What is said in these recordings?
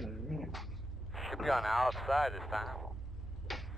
Should be on the outside this time.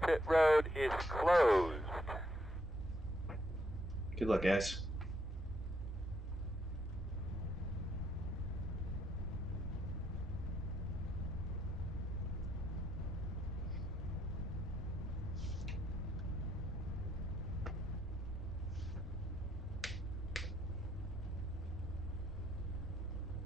Pit road is closed. Good luck, guys.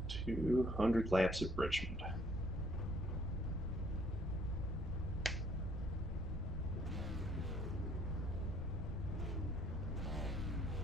Two hundred laps at Richmond.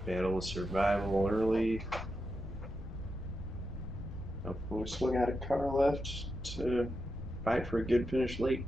Battle of survival early. Oh, we still got a car left to fight for a good finish late.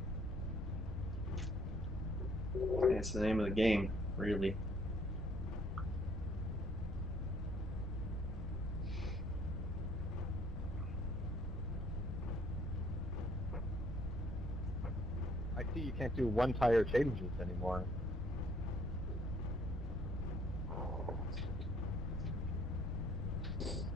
That's the name of the game, really. I see you can't do one tire changes anymore.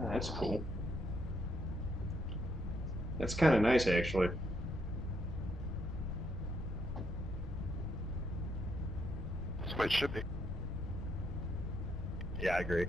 Oh, that's cool. That's kind of nice, actually. That's what it should be. Yeah, I agree.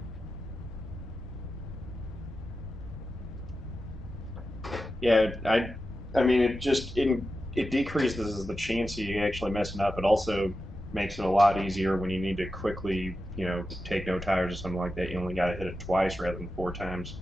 Yeah, I, I mean, it just it, it decreases the chance of you actually messing up. It also makes it a lot easier when you need to quickly, you know, take no tires or something like that. You only got to hit it twice rather than four times.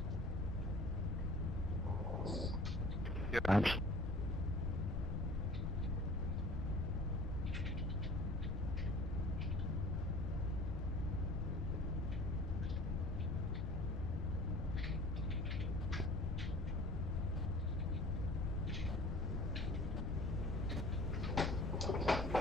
Yeah.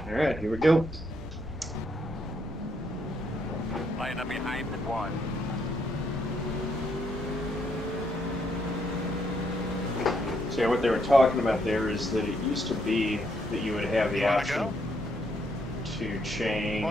All right, here we go. Line up behind one. So yeah, what they were talking about there is that it used to be that you would have the option to change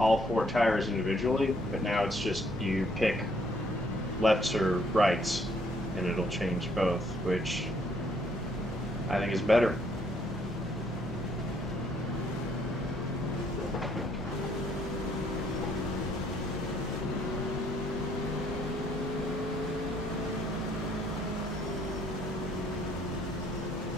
all four tires individually, but now it's just you pick lefts or rights, and it'll change both, which I think is better.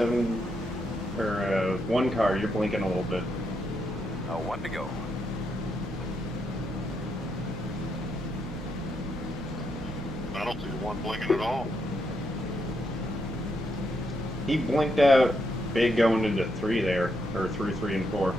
Seven or uh, one car, you're blinking a little bit. Uh, one to go. I don't see one blinking at all. He blinked out big going into three there, or through three and four.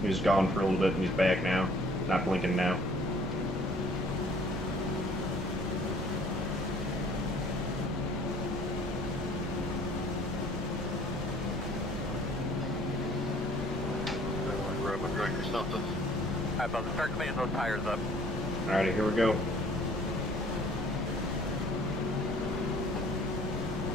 He was gone for a little bit and he's back now. Not blinking now. Like grab a drink or. Alright, brother, start cleaning those tires up. Alrighty, here we go.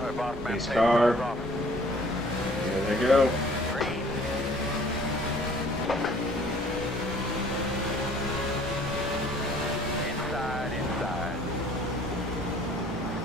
Alright, boss man. Nice car. There they go. Green. Inside, inside.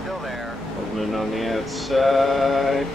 Still there. Opening on the outside.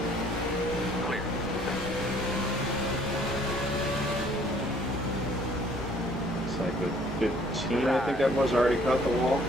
16, I think that was, already cut the wall.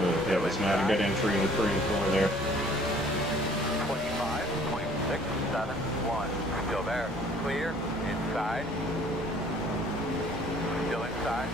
But that was not a good entry in 3 and 4 there. 25, 26, 7, 1. Still there. Clear. Inside. Still inside.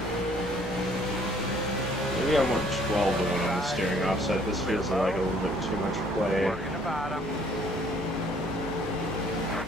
Maybe I want 12 to on the steering offset. This feels like a little bit too much play. Working the bottom.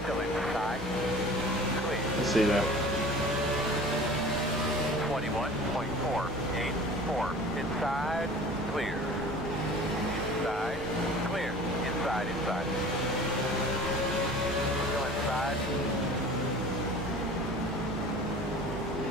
Still inside. Clear. I see that. 21.484. Inside, clear. Inside, clear. Inside, inside. Still inside.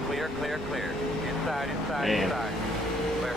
Clear, clear, clear. Inside, inside, Man. inside. Clear.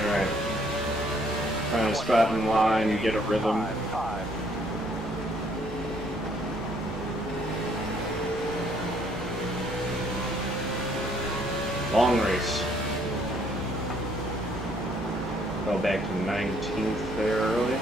Alright. Trying to spot in line and get a rhythm. Five, five. Long race. Fell back to 19th there early.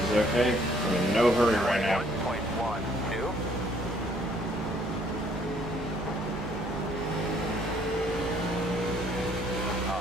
Is it okay? I'm in no hurry right now. 21.12.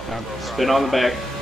Um, Spin on the back.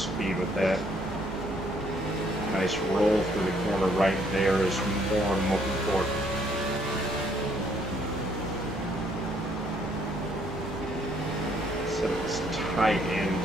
Speed with that. Nice roll through the corner right there is more I'm looking for. So it's tight and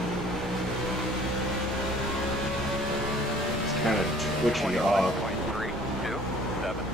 it's kind of twitching off. Point three two seven.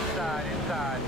Inside, inside.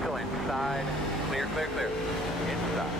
Still inside. Clear, clear, clear. Inside.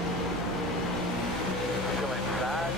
Still inside.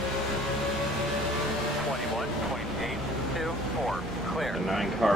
Twenty-one point eight two four. Clear.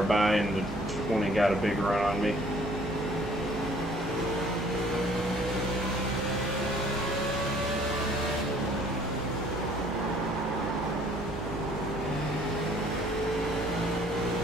By and the 20 got a big run on me.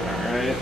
Alright,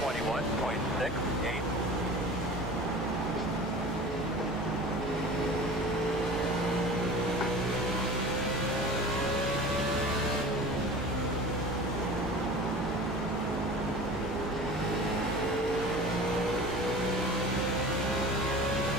Twenty-one point six eight.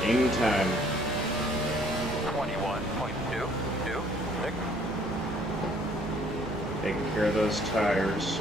game time. Twenty-one point two two six. Taking care of those tires.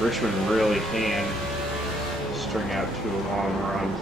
Richmond really can string out to a long run.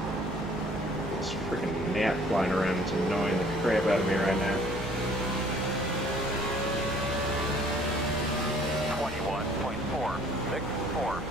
This freaking gnat flying around is annoying the crap out of me right now. Twenty-one point four six four.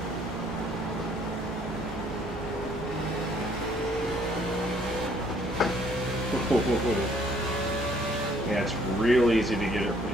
Yeah, it's real easy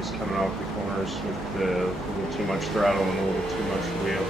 to get it loose coming off the corners with the, a little too much throttle and a little too much wheel.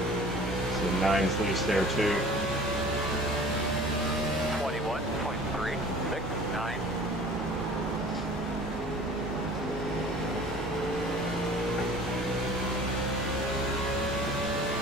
So the nine's loose there too. Twenty-one point three six nine.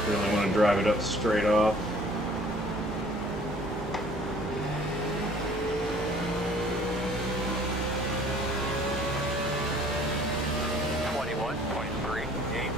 Really want to drive it up straight off. Twenty-one point three eight.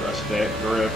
Trust that grip.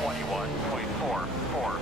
Twenty-one point four four.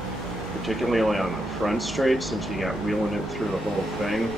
particularly on the front straight, since you got wheeling it through the whole thing,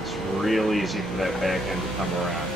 it's real easy for that back end to come around.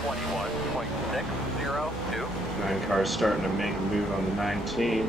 Twenty-one point six zero two. Nine cars starting to make a move on the 19.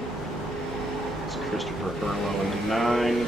It's Christopher Hurlow in the 9,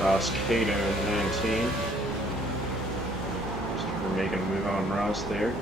Ross Cato in the 19. Christopher making a move on Ross there.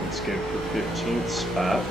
That's good for 15th spot.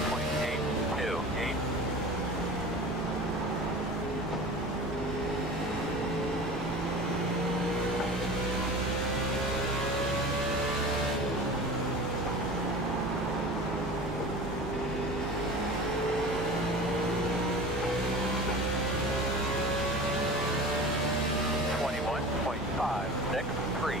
Project Cree.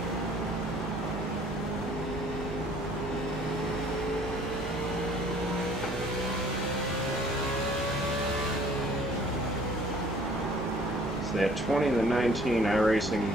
So that 20 to 19 iRacing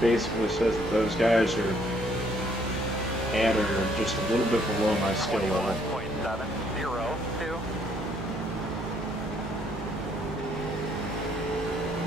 basically says that those guys are at or just a little bit below my skill level.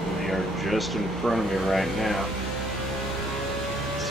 And they are just in front of me right now.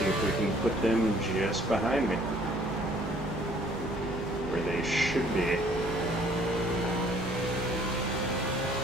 Let's see if we can put them just behind me. Where they should be.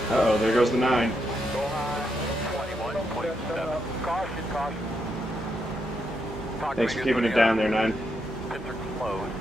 Uh oh, there goes the 9. Go high. 21.7. Caution, caution. Thanks for keeping it down there, 9. Pits are closed.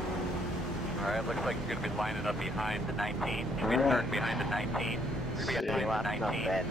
Alright, looks like you're gonna be lining up behind the 19. Should be Alright. behind the 19. You're gonna be Sick. behind the 19. Check it out.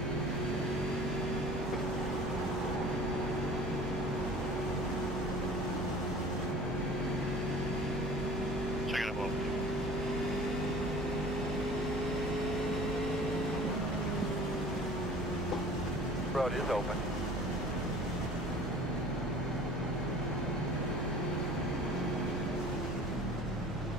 Road is open.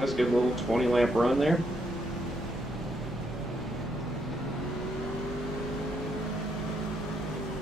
That's a 20 lap run there.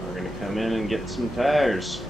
We're going to come in and get some tires.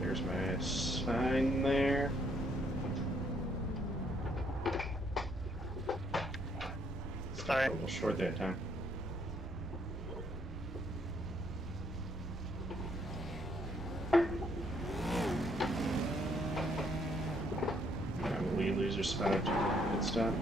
There's my sign there. Sorry. A little short that time. Lead loser spot at the pit stop.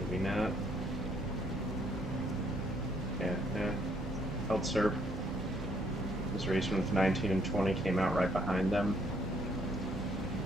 Maybe not. Yeah, yeah. Held serve. This race with 19 and 20 came out right behind them.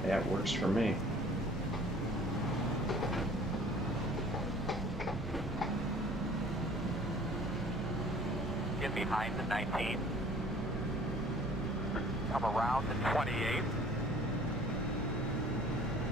That works for me. Get behind the 19. Come around the 28.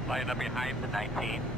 Line up behind the 19.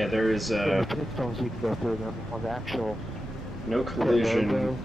Yeah, there is uh, the you can go through them on the actual no collision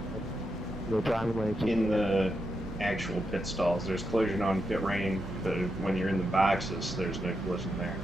the driving lanes. in the actual pit stalls. There's collision on pit lane, but when you're in the boxes, there's no collision there.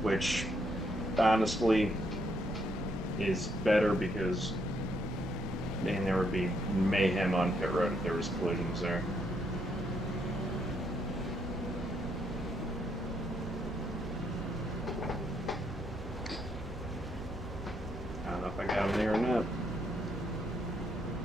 Which, honestly, is better because, man, there would be mayhem on pit road if there was collisions there. I don't know if I got him there or not.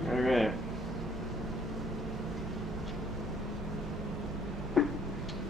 Alright.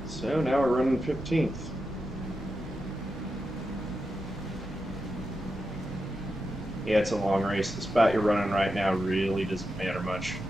So now we're running 15th. Yeah, it's a long race. The spot you're running right now really doesn't matter much.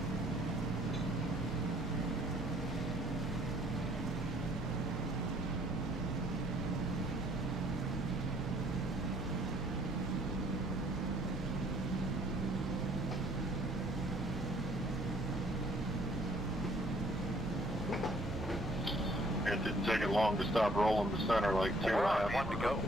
It didn't take it long to stop rolling the center like two Alright, laps. one to go.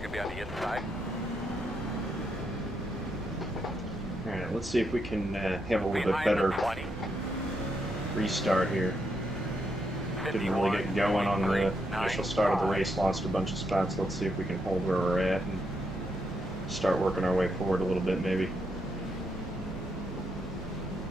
You're gonna be on the inside. Alright, let's see if we can uh, have a little bit better 20. restart here. Didn't really get going on the initial start of the race, lost a bunch of spots. Let's see if we can hold where we're at and start working our way forward a little bit, maybe.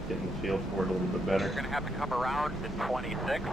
Getting the feel for it a little bit better. You're gonna have to come around to 26.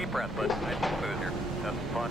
Deep breath. Nice and smooth here. Have some fun.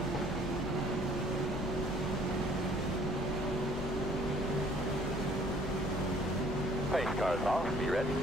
Pace cars off. Be ready.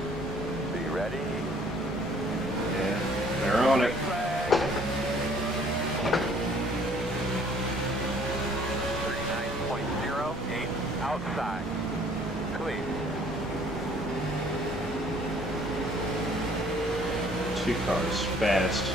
Be ready. Yeah, they're on it. 39.08 outside. Clear. two cars fast.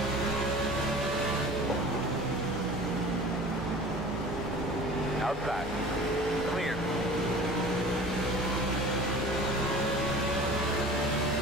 Outside. Clear.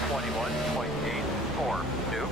21.842.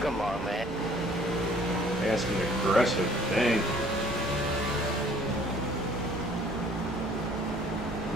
Come on, man. Fast and aggressive. thing.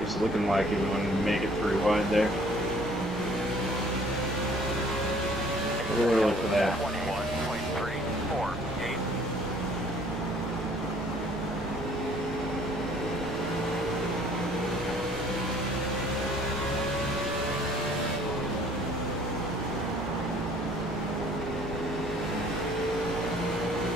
He's looking like he wouldn't make it through wide there. A little early for that. 21.348.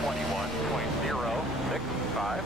Twenty-one point zero six five.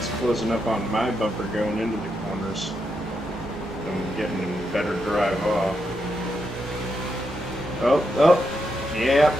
Nineteen's closing up on my bumper going into the corners. I'm getting a better drive off. Oh, oh, yeah,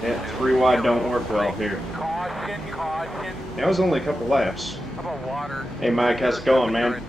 That three wide don't work well here. That was only a couple laps. How about water? Hey Mike, how's it going, man?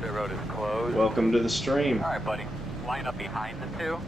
The road is closed. Welcome to the stream. All right, buddy. Line up behind the two.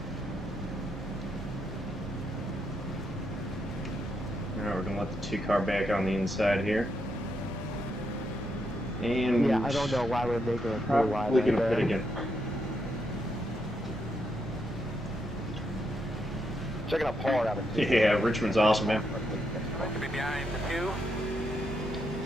Alright, we're gonna let the two car back on the inside here. And Yeah, I don't know why we're making a three wide. We're gonna there. pit again. Checking a par out of it. Yeah, Richmond's awesome, man. To be behind the two.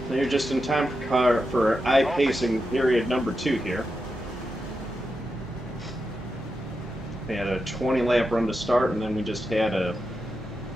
So you're just in time for car for eye pacing period number two here. We had a 20 lap run to start, and then we just had a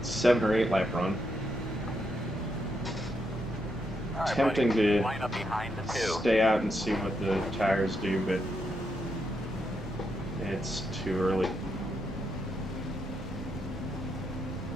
seven or eight lap run. Right, Tempting buddy. to line up behind the two. Stay out and see what the tires do, but it's too early.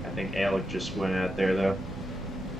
I think Alec just went out there though.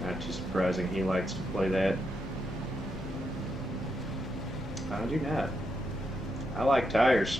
Not too surprising. He likes to play that. I do not. I like tires.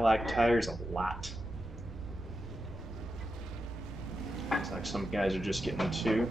Like tires a lot. It's like some guys are just getting two.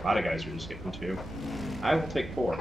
A lot of guys are just getting two. I will take four.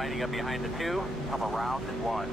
Lining up behind the two. Come around in one.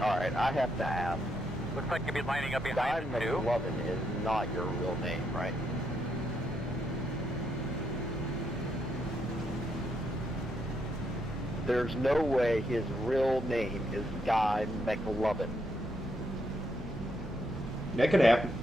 Alright, I have to ask. Looks like you'll be lining up Guy behind the two. McLovin is not your real name, right? There's no way his real name is Guy McLovin. That could happen.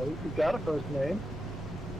At least he's got a first name.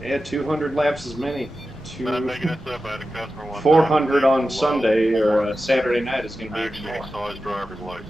Yeah, 200 laps as many. I'm not making this up. I had a customer one 400 on Wow. Sunday or uh, Saturday night is going to be even Actually, more. saw his driver's license.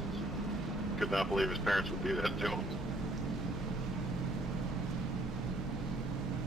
Could not believe his parents would do that to him.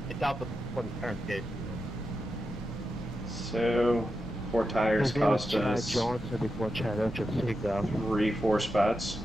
I doubt that's what his parents gave. So, four tires His name was cost us Johnson before Chad entered Seagull. three, four spots.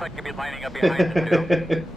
Looks like you'll be lining up behind the two.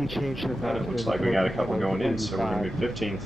He changed his But it looks like we got a couple going in, so we're going to be 15th.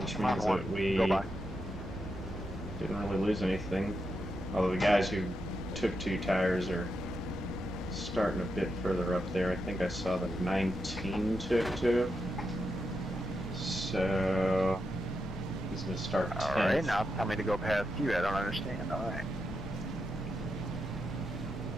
Which Come on, means that we didn't really lose anything. Although the guys who took two tires are starting a bit further up there. I think I saw that 19 took two. So he's going to start 10th. Alright, now tell me to go past you. I don't understand. Alright.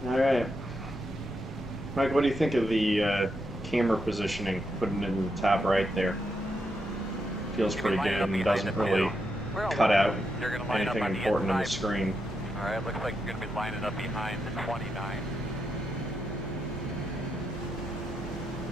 All right. Mike, what do you think of the uh, camera positioning, putting it in the top right there? Feels pretty good line and doesn't really two. We're cut out You're going to line up anything on the important on the screen. All right, looks like you're going to be lining up behind the 29.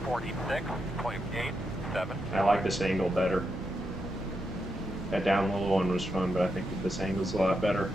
46.87. I like this angle better. That down low one was fun, but I think this angle's a lot better.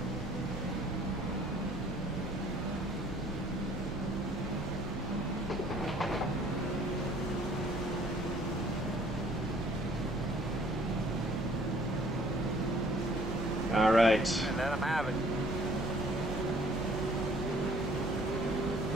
All right, let them have it.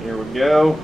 here we go.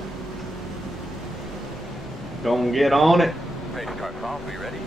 Gonna get on it. Race car off. Are ready?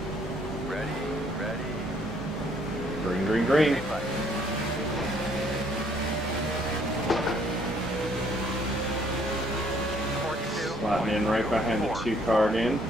Ready, ready. Green, green, green. Green light. Forty-two Slotting in right behind the two car again.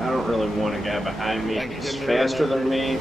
I don't really want a guy behind me. He's faster than me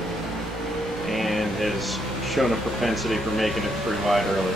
and has shown a propensity for making it through wide early.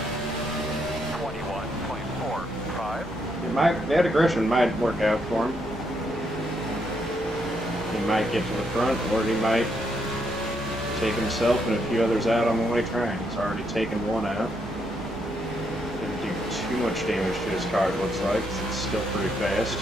Twenty-one point four five. It might, that aggression might work out for him. He might get to the front, or he might take himself and a few others out on the way trying. He's already taken one out. Didn't do too much damage to his car, it looks like, it's still pretty fast.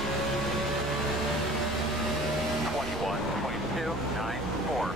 Twenty-one point two nine four.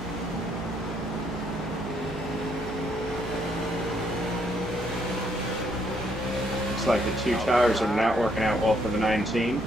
Looks like the two tires are not working out well for the 19.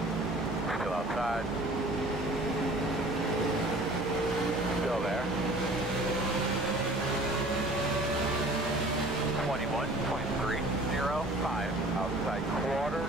Still outside. Still there. Twenty-one point three zero five. Outside quarter.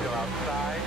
Still outside.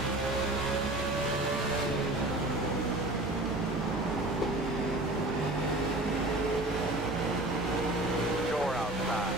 Door outside.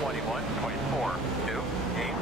Twenty-one point four two eight.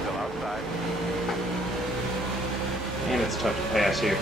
Still outside. And it's tough to pass here.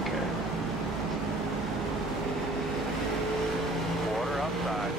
Okay. Quarter outside.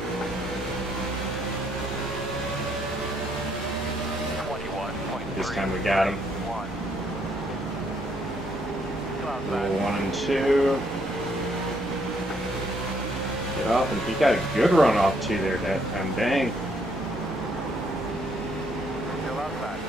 Twenty-one point three. This time we got him. One. Still Little outside. one and two. Get off, and he got a good run off too there that time. Dang. Still outside.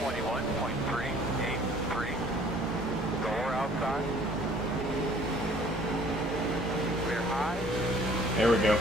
Twenty-one point three eight three. Door outside. Clear high. There we go.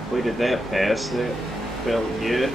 Completed that pass. That felt good.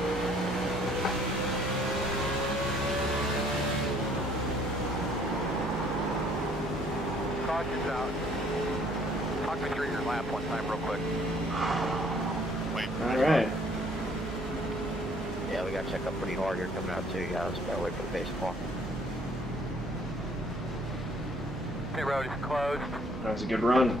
Road is closed. That was a good run.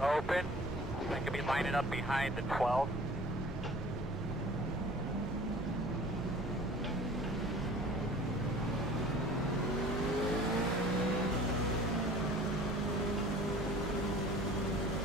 Open. I could be lining up behind the 12.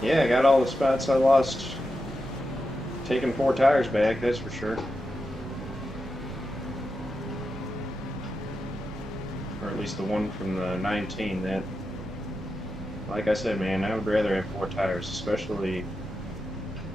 Yeah, I got all the spots I lost. Taking four tires back, that's for sure. Least the one from the 19. That, like I said, man, I would rather have four tires, especially,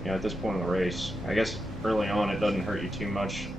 you know, at this point in the race. I guess early on it doesn't hurt you too much.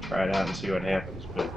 Try it out and see what happens, but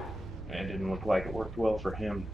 it didn't look like it worked well for him.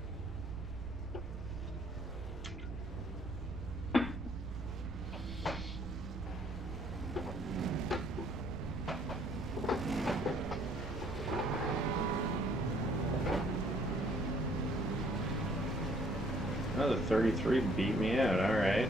33 beat me out, alright.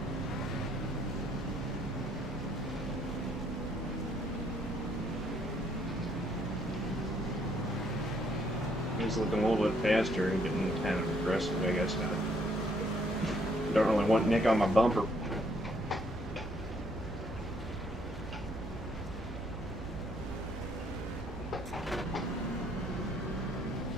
He's looking a little bit faster and getting kind of aggressive, I guess. I don't really want Nick on my bumper.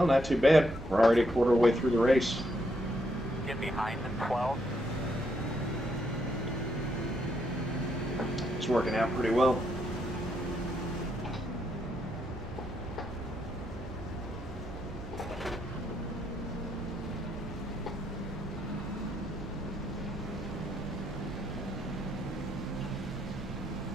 Well, not too bad. We're already a quarter way through the race. Get behind the 12. It's working out pretty well.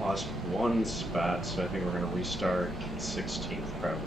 Lost one spot, so I think we're going to restart 16th probably.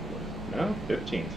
No, 15th.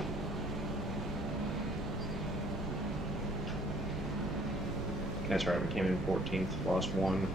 That's right, we came in 14th, lost one.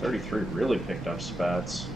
33 really picked up spots.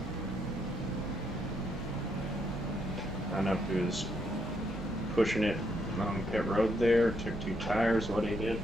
I don't know if he was pushing it on pit road there, took two tires, what he did.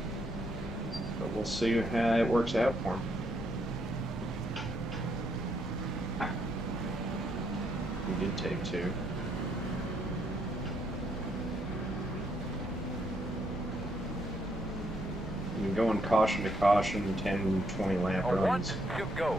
But we'll see how it works out for him. He did take two. You're going caution to caution, 10, 20 lap A one runs. go.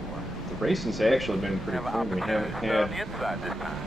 The racing's actually been pretty clean. We haven't had the inside this time.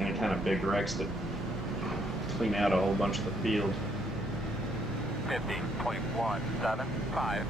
any kind of big wrecks that clean out a whole bunch of the field. 50.175.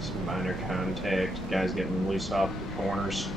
Some minor contact, guys getting loose off the corners.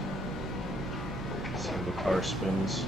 Some of the car spins.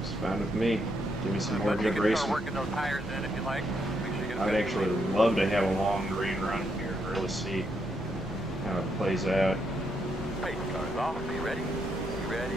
It's fine with me. Give me some more But you good can racing. start working those tires in if you like. Make sure you get a I'd actually lead. love to have a long green run here and really see how it plays out. Pace cars off. Are you ready? You ready?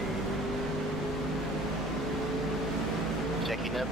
Checking up.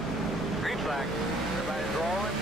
Green flag. Everybody's rolling.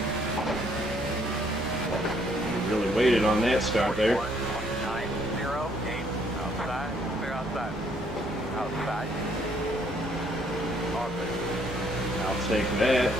Really waited on that start there. 41, 29, 0, 8. Outside. Clear outside. Outside. All good. I'll take that.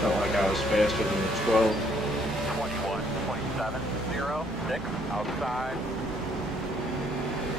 Felt like I was faster than the 12. 21, 27, 0, 6. Outside.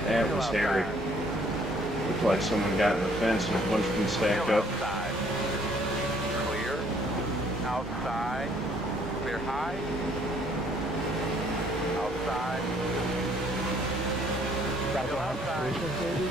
That was hairy. Outside. Looked like someone got in the fence and a bunch of them stacked up. outside. Clear. Outside. Clear high. Outside. gotta go on station, baby.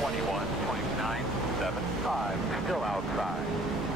21.975. Still outside.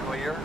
Clear.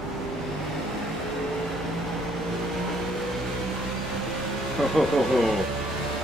Ho, ho, ho, ho.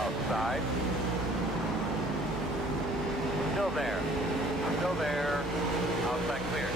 Outside. Still there. There. Outside clear.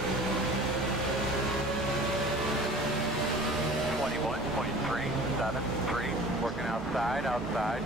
21.373. Working outside, outside.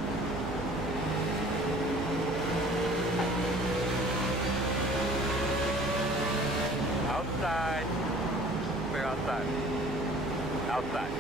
Outside. Clear outside. Outside.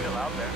Still out there.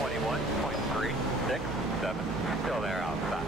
21.367. Still there outside.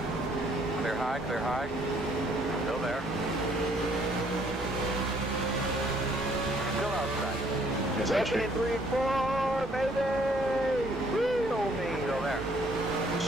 Clear high, clear high. Still there. Still outside. As I Seven check. and three, four, mayday! Real me. Still there.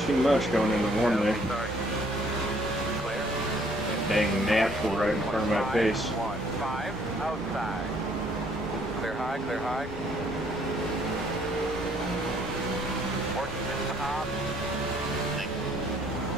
Too much going into one there. Sorry. Clear. Dang natural right in front of my face. One, five, outside. Clear high, clear high. Working this top.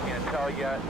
Can't tell yet.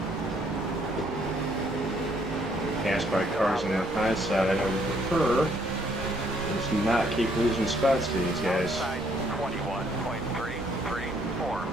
Passed by cars on the high side. I would prefer just not keep losing spots to these guys. Outside, 21.334.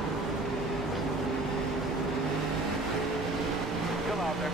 Still out there.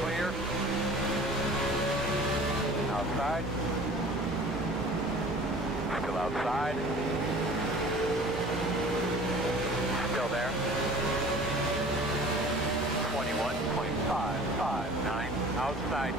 Clear. Outside. Still outside. Still there. 21.559. Outside.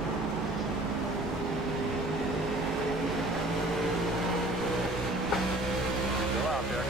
Still out there.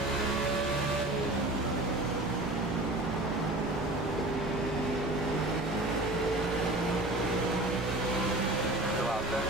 Still out there.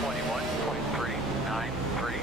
Twenty-one point three nine three.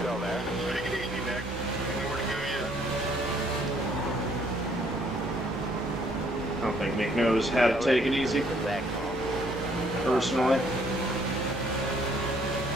Still there. Take it easy, Nick. Nowhere to go yet. I don't think Nick knows how to take it easy personally.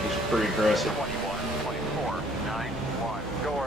He's pretty aggressive.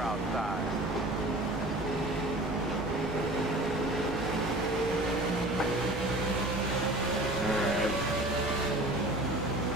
Outside. Alright.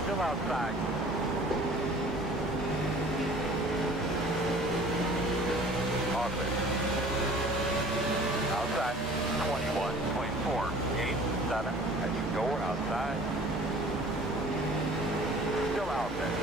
Still outside. All clear. Outside. Twenty-one point four eight seven. As you go outside. Still out there.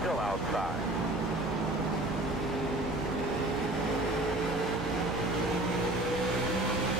Still outside.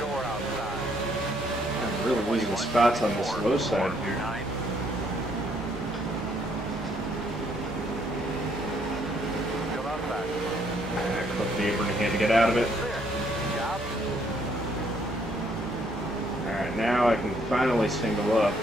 Door outside. Losing spots on this low side here. Clipped the apron to get out of it. Alright, now I can finally single up.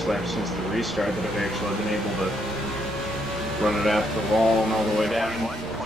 Since the restart that I've actually been able to run it out the wall and all the way down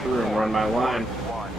through and run my line. One.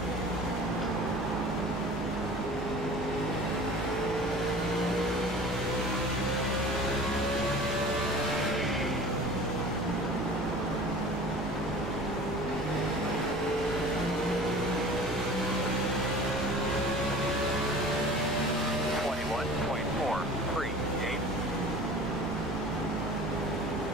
Twenty-one point four three eight.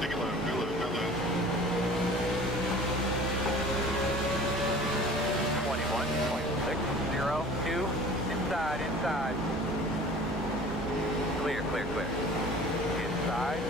Take it low, go low, go low. Twenty-one point six zero two. Inside, inside. Clear, clear, clear. Inside.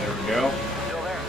There we go. Still there.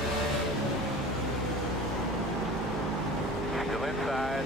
Still inside.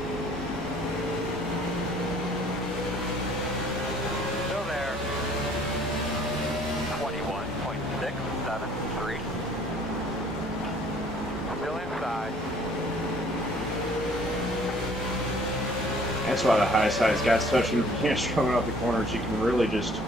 That's why the high side's got such an advantage coming off the corners. You can really just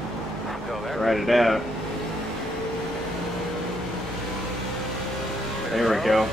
ride it out. There we go.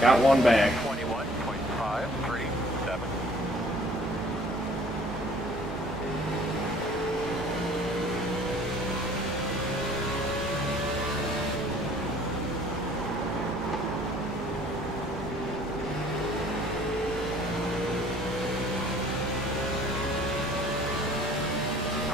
Got one back. 21.537.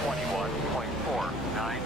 Twenty-one point four nine.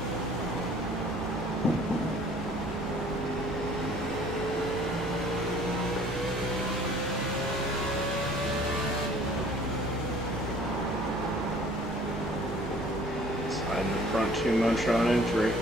Sliding the front two much on entry.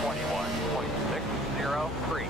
Twenty-one point six zero three.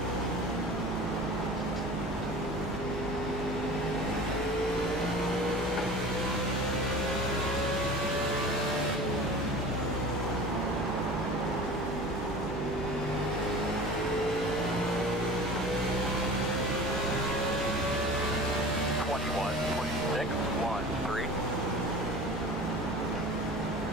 Twenty-one point six one three.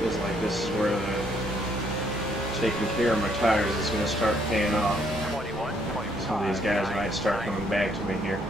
Feels like this is where the care my tires it's going to start paying off. Some of these guys might start coming back to me here.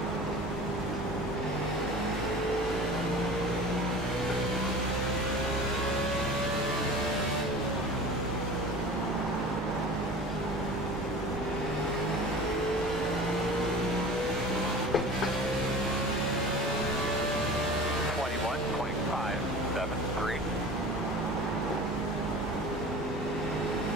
Twenty-one point five seven three.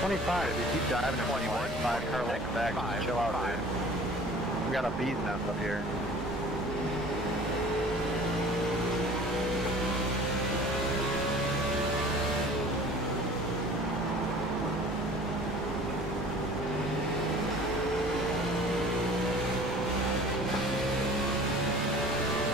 Twenty-five. If you keep diving at 21, twenty-one, five car lengths back, five, just chill out, five. dude. We got a bee's nest up here.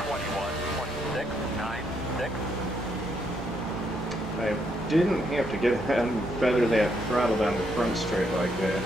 Twenty-one point six nine six. I didn't have to get and feather that throttle down the front straight like that.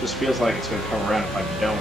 Just feels like it's going to come around if I don't.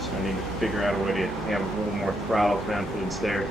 So I need to figure out a way to have a little more throttle confidence there.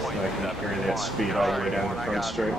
So I can carry that speed all the way down the front straight.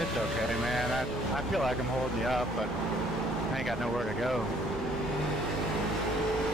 It's okay, man. I, I feel like I'm holding you up, but I ain't got nowhere to go.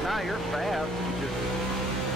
Nah, you're fast. You just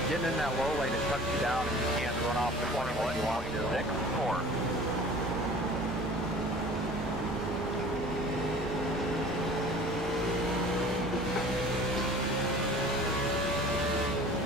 getting in that low lane, it tucks you down and you can't run off the corner like you want to. Six four.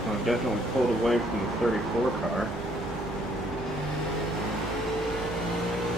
I'm definitely pulled away from the 34 car.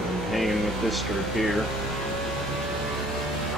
I'm hanging with this group here.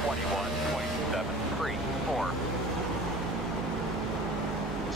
Twenty-one point seven three four.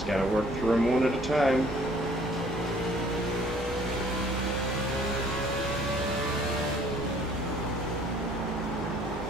Just gotta work through them one at a time.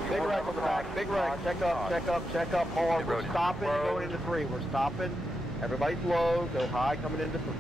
Big wreck on the back, big wreck, check up, check up, check up hard. The We're stopping, closed. going into three. We're stopping. Everybody's low, go high coming into three.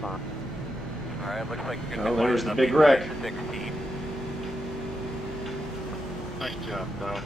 Fine. All right, looks like you're Oh, gonna be there's lining the up big wreck. to Sixteen. Nice job, Doug.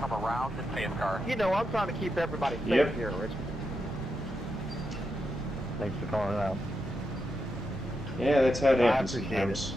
Come around the pace car. You know, I'm trying to keep everybody safe Yep. here, Rich. Thanks for calling out. Yeah, that's how it happens.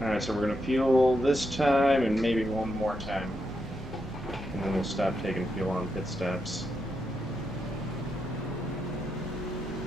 Alright, so we're going to fuel this time and maybe one more time. And then we'll stop taking fuel on pit stops.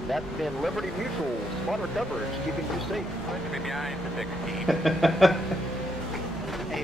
That's been Liberty Mutual, Water coverage, keeping you safe. Behind the 16.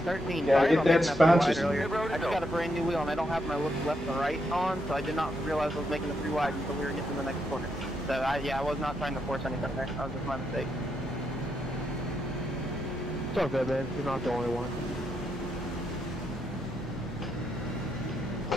13. Gotta get that making that blue wide sponsorship. earlier. Good road I just got a brand new wheel and I don't have my left and right on, so I did not realize I was making the three wide until we were getting to the next corner. So I, yeah, I was not trying to force anything there. That was just my mistake. It's all good, man. You're not the only one.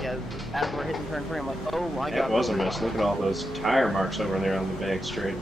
Yeah, as we're hitting turn three, I'm like, oh, I got It was a mess. Look at all those tire marks over there on the back straight.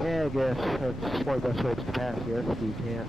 Yeah, I guess that's one of the best ways to pass here. If you can't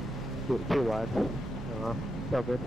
it too wide. Uh, all good.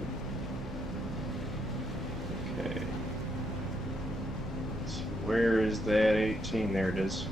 Okay. So where is that 18? There it is.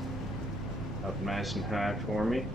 Up nice and high for me.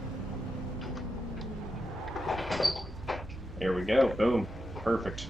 There we go. Boom. Perfect.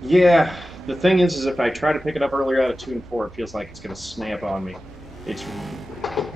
Yeah, the thing is, is if I try to pick it up earlier out of two and four, it feels like it's going to snap on me. It's,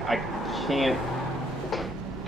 I can't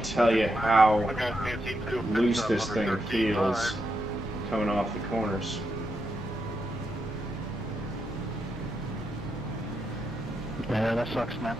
tell you how My guys can't seem to do a pit loose this thing feels coming off the corners. Yeah, that sucks, man.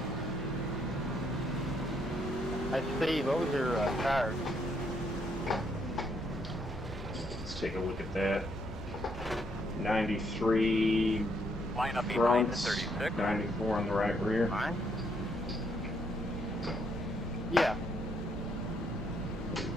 Hey, Steve, what was your uh, tires? Let's take a look at that. 93 Line up behind the fronts, 94 on the right rear. Mine? Yeah.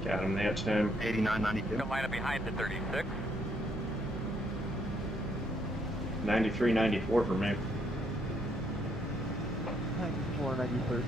Got him that time. 89, 92. Gonna line up behind the 36. 93, 94 for me. 94, 93.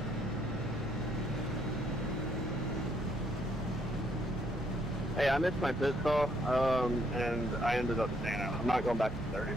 Hey, I missed my pit stall, um, and I ended up staying out. I'm not going back to 30.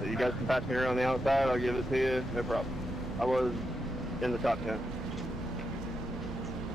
So you guys can pass me around the outside. I'll give it to you. No problem. I was in the top 10.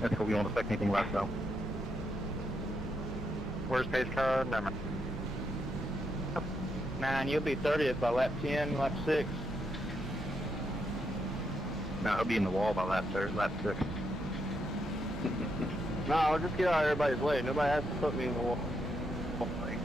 That's cool. We don't expect anything less, though. Where's pace car? Never mind. Man, you'll be 30th by lap 10, lap 6. No, he'll be in the wall by lap third, lap six. No, I'll just get out of everybody's way. Nobody has to put me in the wall. Like,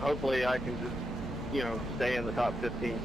hopefully I can just, you know, stay in the top 15.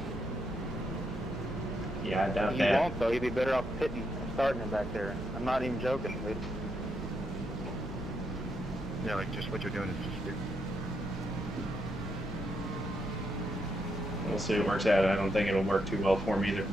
Yeah, I doubt You that. won't, though. You'd be better off pitting starting it back there. I'm not even joking, dude. Yeah, like just what you're doing is just stupid. We'll see if it works out. I don't think it'll work too well for me either.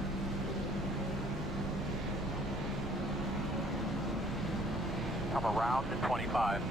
Come around to 25.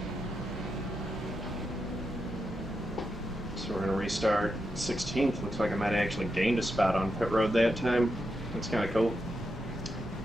So we're going to restart 16th. Looks like I might have actually gained a spot on pit road that time. That's kind of cool.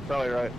Probably right.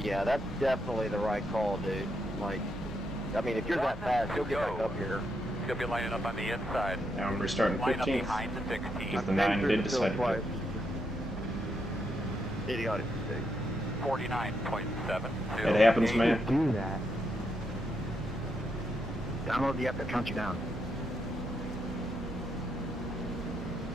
Yeah, that's definitely the right call, dude. Like, I mean, if you're that fast, you'll get back up here. You'll be lining up on the inside. Now I'm restarting Line up 15th. behind the 16. Because the 9 did through the field decide to twice. Idiotic mistake. 49.7. It happens, man. Do that. Download the app that counts you down.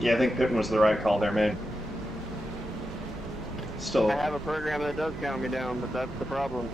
Yeah, I think pitting was the right call there, man. Still, I have a program that does count me down, but that's the problem.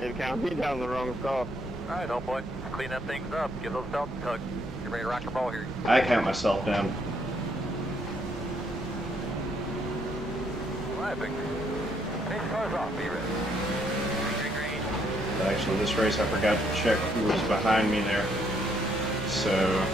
It counts me down the wrong stuff. All right, old boy. Clean up things up. Give those belts a tug. Get ready to rock and roll here. I count myself down. All right, Victor. Pace cars off. Be ready. Green, green, green. Actually, this race I forgot to check who was behind me there. So,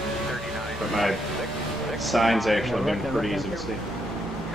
but my Six, six, signs actually have been pretty easy to see.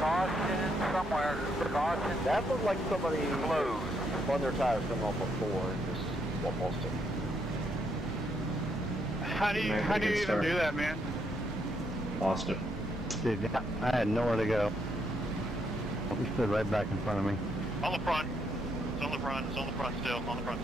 Caution somewhere. Caution That looked like somebody closed. spun their tires from off before and just almost How do you, Man, how do you even start. do that, man? Lost it. Dude, I had nowhere to go. He stood right back in front of me. On the front. It's on the front. It's on the front still. On the front.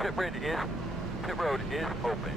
Pit road is pit road is open.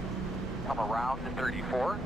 Come around to 34.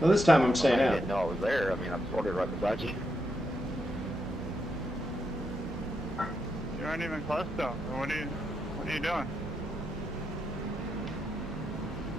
Well, this time I'm I staying out. didn't know I was there. I mean, I'm sort of right beside you. You aren't even close though. What are you, what are you doing?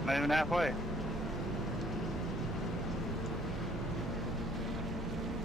Not even halfway.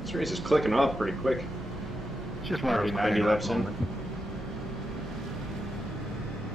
This race is clicking off pretty quick. It's just one of those 90 cleaning laps in.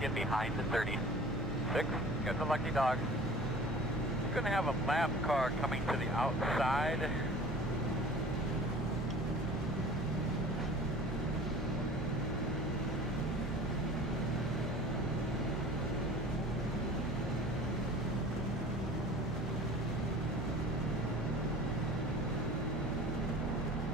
Get behind the 36. Got the lucky dog. I'm going to have a lap car coming to the outside.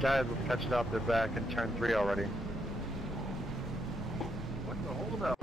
Guys, let's catch it off their back in turn three already. What's the holdup?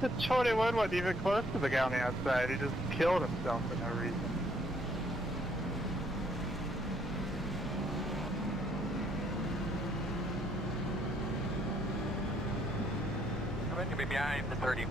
The 21 wasn't even close to the guy on the outside. He just killed himself for no reason. Come in, you'll be behind the 30.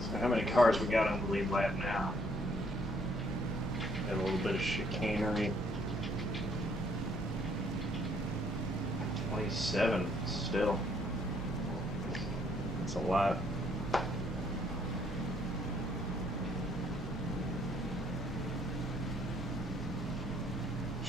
So how many cars we got on the lead lap now? Got a little bit of chicanery. Twenty-seven still. That's a lot.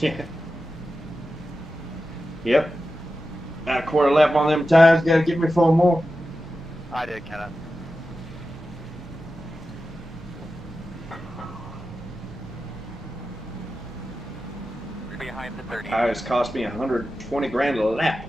Yeah. Yep. Got a quarter lap on them tires. Got to give me four more. I did, Kenneth. You're behind the 30. Tires cost me 120 grand a lap.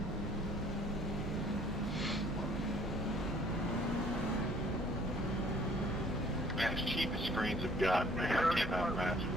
Man, as cheap as screens have got, man, I cannot imagine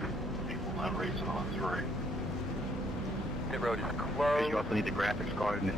people not racing on three. Pit road is Because closed. you also need the graphics card and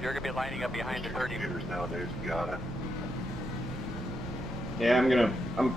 You're going to be lining up behind the 30. Computers nowadays got it. Yeah, I'm gonna. I'm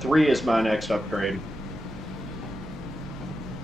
three is my next upgrade.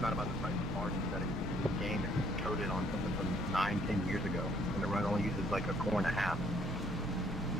not about the price of parts, that it, this game is coded on something from nine, ten years ago, and the run only uses like a core and a half.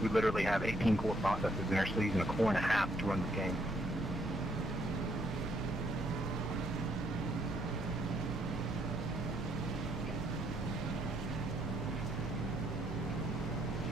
We literally have 18 core processors in our sleeves and a core and a half to run this game.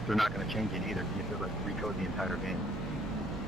They're not going to change it either. You have to like recode the entire game.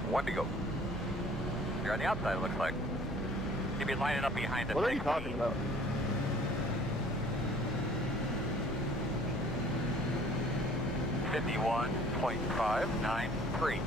One to go. You're on the outside, it looks like. You'll be lining up behind the What are you 60. talking about? Fifty-one point five nine three.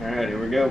All right, here we go.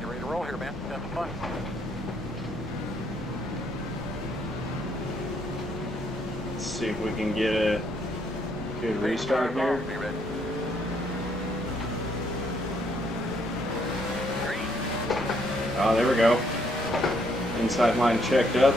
You ready to roll here, man? Have some fun. Let's see if we can get a good restart here. Be ready. Three. Oh, there we go. Inside line checked up.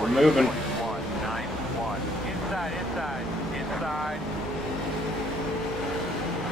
We're moving. One nine one. Inside, inside, inside.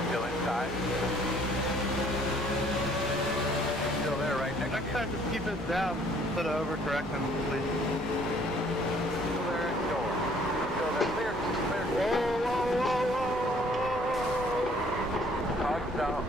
Still inside. Still there, right next to Next you. time, just keep it down instead of overcorrecting, please. Still there at the door. Still there. Clear, clear. Whoa, whoa, whoa, whoa! Cogs down.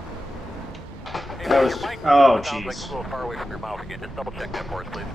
Hey, That man, was- your mic oh, sounds like it's a little far away from your mouth again. Just double check that for us, please.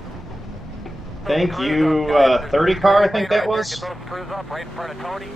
Thank you, uh, 30 car, I think that was. Get those screws up right in front of Tony.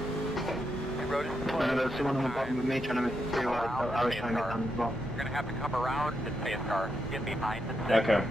The road is No, closed. there's someone on the bottom with me trying to make it three wide, so I was trying to get down as well. You're gonna have to come around and face car. Get behind the six. Okay.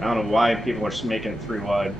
I don't know why people are just making it three wide.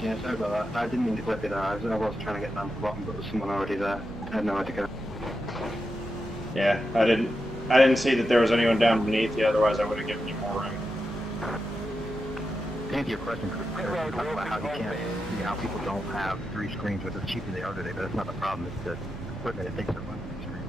Yeah, sorry about that. I didn't mean to clip it. I was, I was trying to get down to the bottom, but there was someone already there. I had nowhere to go. Yeah, I didn't. I didn't see that there was anyone down beneath you. Otherwise, I would have given you more room. To answer your question, Chris, you talk about how you can't see how people don't have three screens with as cheap as they are today, but that's not the problem. It's the equipment it takes to run three screens.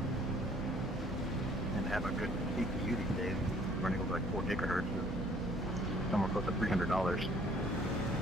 And to have a good CPU these days, running over like 4 gigahertz is somewhere close to $300.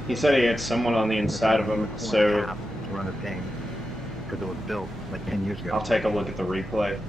He said he had someone on the inside of him, so to run this game because it was built like 10 years ago. I'll take a look at the replay.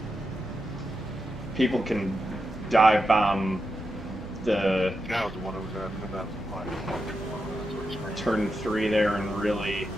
People can dive bomb the That was the one I was asking about. That's what it's for. turn three there and really.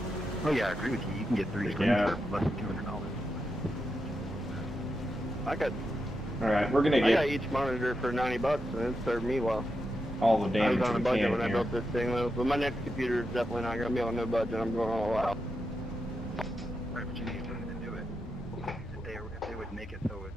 Oh yeah, I agree with you. You can get three screens Yeah. for less than two hundred dollars. I got All right, we're gonna I got each monitor for 90 bucks, and it served me well. all the damage. I was on a budget can when I built this thing, though, but my next computer is definitely not going to be on no budget. I'm going all out. Right, but you need something to do it. If they if they would make it so a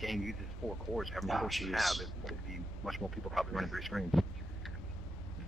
game uses four cores, how many Oh, cores you have, it would be much more people probably running three screens.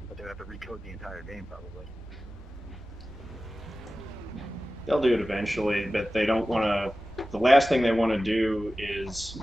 But they would have to recode the entire game probably. They'll do it eventually, but they don't want to. The last thing they want to do is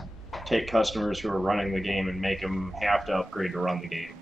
take customers who are running the game and make them have to upgrade to run the game.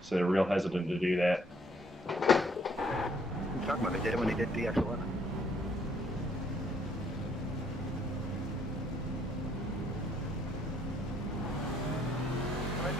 So they're real hesitant to do that. What are you talking about? They did it when they did DX11.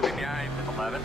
Going to be behind 11.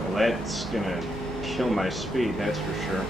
Well, that's gonna kill my speed, that's for sure.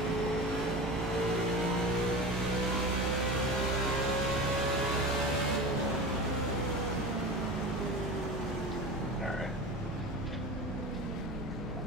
Alright.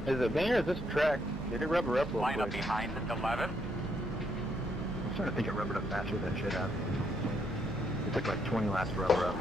Is it me or is this track? Did it rubber up real Line up quick? behind 11. I'm starting to think it rubber up faster than it should have. It took like 20 laps to rubber up.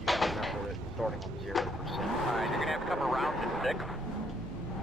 You gotta remember that starting on zero percent. Alright, you're going to have a couple rounds at 6.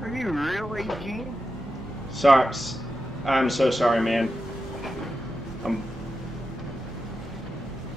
Are you really, Gene? Sorry, I'm so sorry, man. I'm.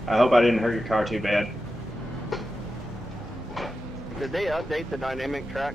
I hope I didn't hurt your car too bad. Did they update the dynamic track?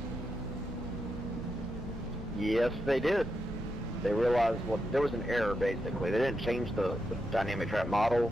Yes, they did. They realized well there was an error basically. They didn't change the, the dynamic track model,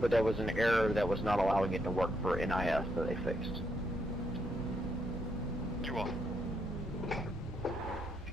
but there was an error that was not allowing it to work for NIS that they fixed. Too well.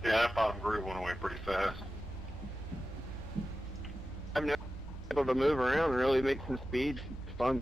Yeah, I found Groove went away pretty fast. I've never able to move around and really make some speed. It's fun.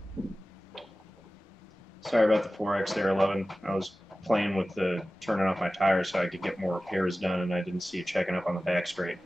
Sorry about the 4X there, 11. I was playing with the turning off my tires so I could get more repairs done, and I didn't see it checking up on the back straight.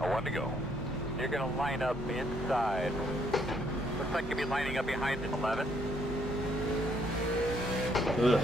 One to go. You're going to line up inside. Looks like you'll be lining up behind 11. Ugh.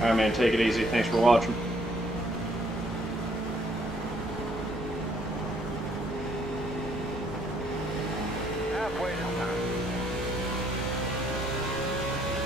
Alright, man, take it easy. Thanks for watching.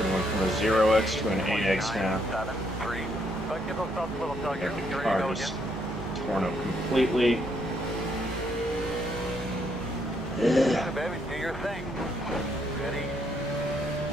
Went from a 0X to an 8X now. You car just torn up completely. Yeah, baby, do your thing. Ready?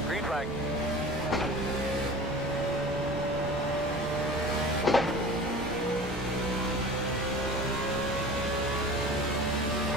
Green flag.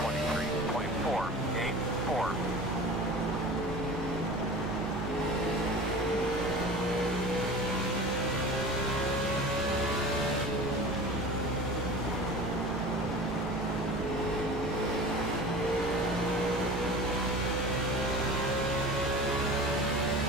Twenty-three point four eight four.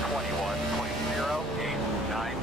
Twenty-one point zero eight nine.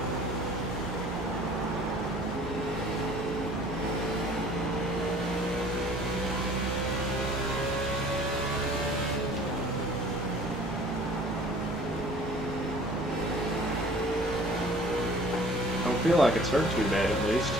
Don't feel like it's hurt too bad, at least.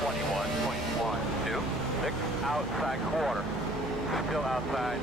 Twenty-one point one two six outside quarter. Still outside.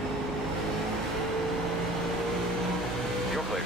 You're clear.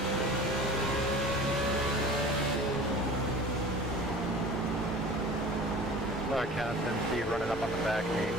Sorry, Kenneth, didn't see you running up on the back gate.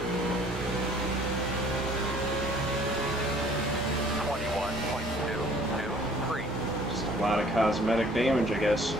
Twenty-one point two two three. Just a lot of cosmetic damage, I guess.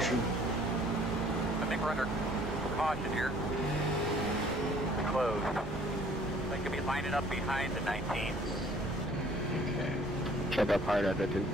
Caution. I think we're under caution here. Closed. They could be lining up behind the 19. Okay. Check up hard at it too.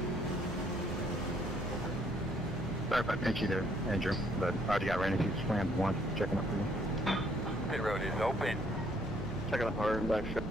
Sorry if I pinch you there, Andrew, but I already got ran into slammed once, checking up for you. Pit road is open. Checking up hard and back shot.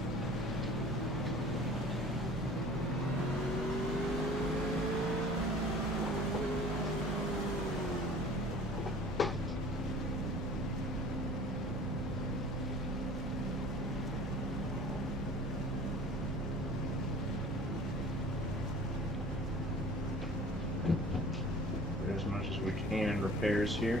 Do as much as we can in repairs here.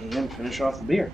And finish off the beer.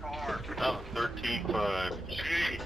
Car, 13.5. Jeez.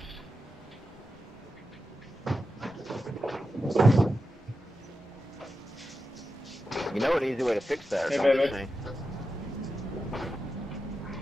You know an easy way to fix that, Hey, baby. Shane?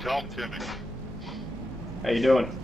Tell Timmy. How you doing?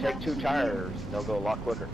Take two tires, they'll go a lot quicker.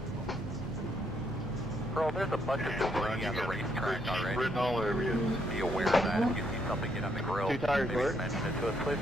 Bro, there's a bunch of Man, debris on the racetrack already. Written all over you. Be aware of that if you see something get on the grill. Two tires maybe work? mention it to us, please.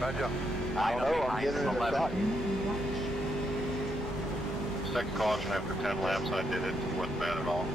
Roger. I don't know, I'm Behind giving it a 11. shot. Second caution after 10 laps, I did it. It wasn't bad at all.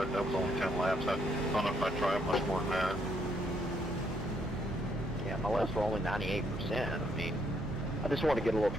But that was only 10 laps. I don't know if I'd try much more than that. Yeah, my laps were only 98%. I mean, I just want to get a little...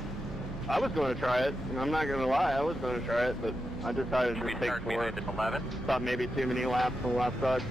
I was going to try it, and I'm not going to lie, I was going to try it, but I decided to just take start four. behind at 11. Thought maybe too many laps on the left side.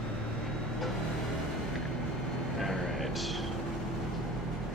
Alright.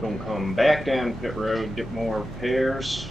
Gonna come back down pit road, get more repairs.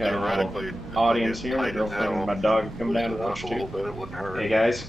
Got a little Theoretically, if we audience here. My girlfriend and my dog come down to loosen it up watch too. bit, it wouldn't hurt. Hey guys.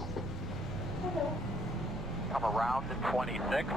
Come around to 26.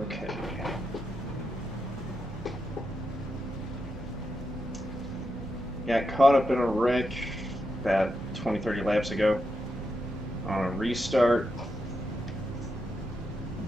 Okay. Got caught up in a wreck about 20, 30 laps ago. On a restart,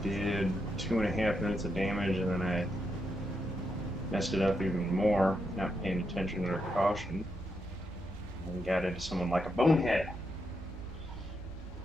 did two and a half minutes of damage, and then I messed it up even more, not paying attention or caution, and got into someone like a bonehead.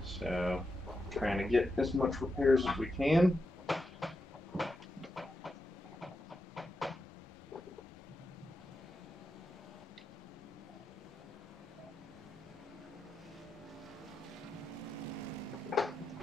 So, trying to get as much repairs as we can.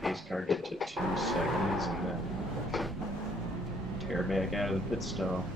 Pace car get to two seconds and then tear back out of the pit stall.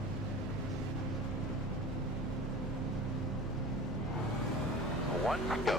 One to go.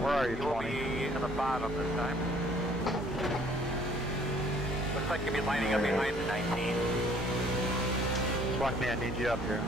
Where are you, You will 20? be in the bottom this time. Looks like you'll be lining up behind the 19. SWAT man, need you up here.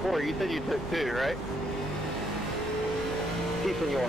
Four, you said you took two, right? Si, senor.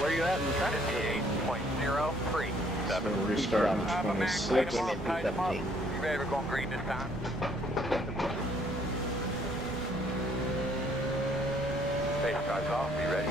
Where are you at in the track? 58.03. So restarting I'm a man, 26. clean them up, tighten them up. 17. You ready? We're going green this time. Face off. Be ready.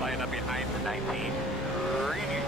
Line up behind the 19. Green.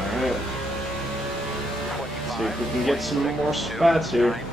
Alright. See if we can get some more spots here. Nine.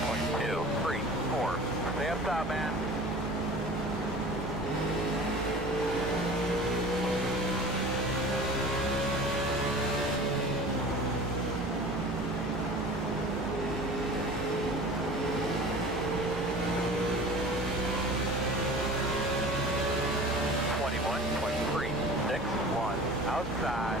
21.361 outside.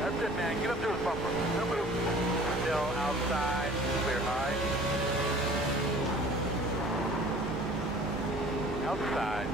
That's it, man. Get up to his bumper. No move. Still outside. Clear high. Outside.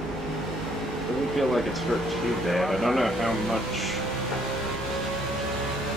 Doesn't feel like it's hurt too bad. I don't know how much.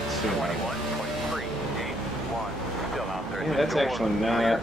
Let's see what- 21.381. Still out actually not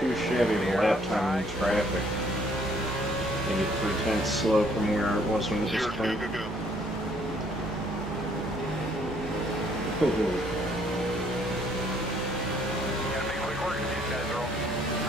too shabby of a lap time in traffic. Maybe three tenths slow from where it was when it Zero, oh, just two, came. go, go. Ooh. You gotta make quick work of these guys, Earl.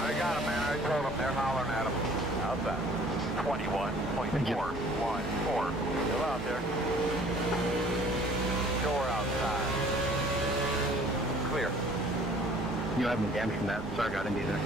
I got him, man. I told them. They're hollering at him. Outside. 21.414. Still out there. Door outside. Clear. You don't have any damage from that. Sorry, I got him either.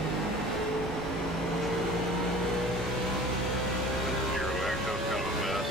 Zero X, that was kind of a mess.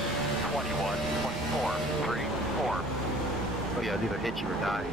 21.434. Oh yeah, it's either hit you or die.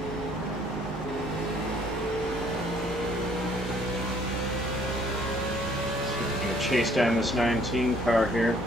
See if we can chase down this 19 car here.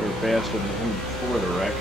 We're faster than him before the wreck.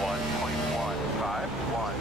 21.151.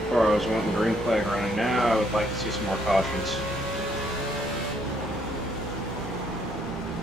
Before I was wanting green flag running. Now I would like to see some more cautions.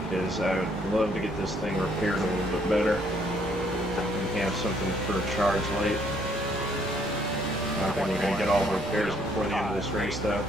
Because I would love to get this thing repaired a little bit better. And have something for a charge late. I think we're going to get all the repairs before the end of this race though.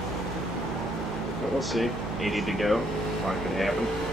But we'll see. 80 to go. Might could happen.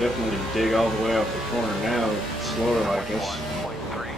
Definitely dig all the way off the corner now, slower like this. 21.3.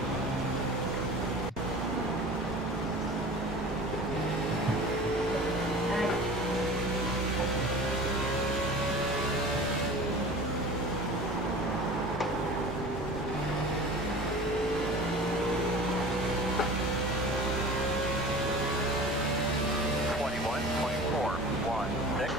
Twenty-one point four one six.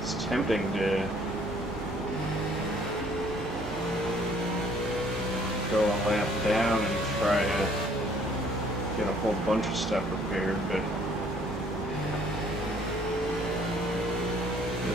It's tempting to go a lap down and try to get a whole bunch of stuff repaired, but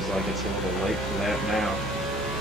feels like it's a little late for that now.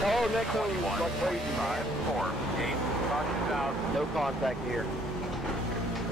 Oh, next one was like crazy. five four eight. Caution's out. No contact here.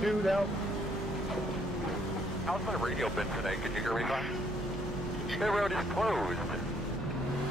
Dude out. How's my radio been today? Can you hear me fine? The road is closed.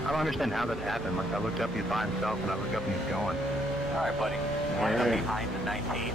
I don't understand how that happened. Like I looked up, he's by himself, and I look up and he's going. All right, buddy. Line up Alright. behind the 19.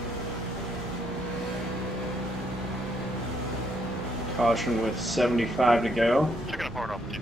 Caution with 75 to go. Checking a part off the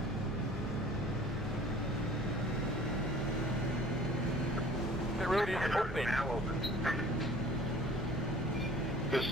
The road is open. Just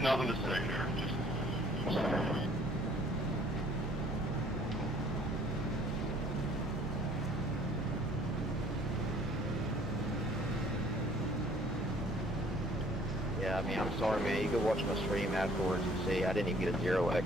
nothing to say here. Just Yeah, I mean, I'm sorry, man. You can watch my stream afterwards and see. I didn't even get a zero X.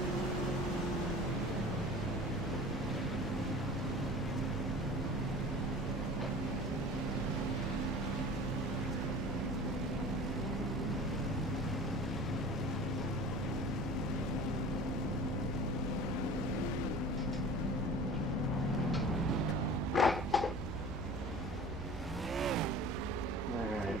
Alright.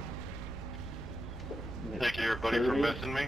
Thank you for missing me.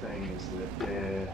The thing is that uh,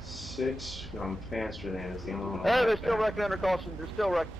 six going faster than is the only one. Hey, they're let still down. wrecking under caution. They're still wrecking.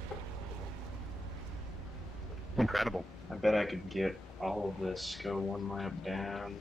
Incredible. I bet I could get all of this, go one lap down.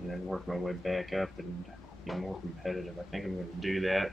And then work my way back up and be more competitive. I think I'm going to do that.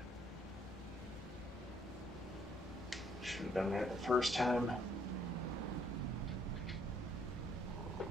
Should have done that the first time. I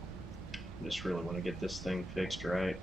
just really want to get this thing fixed right.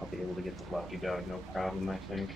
I'll be able to get the lucky dog, no problem, I think.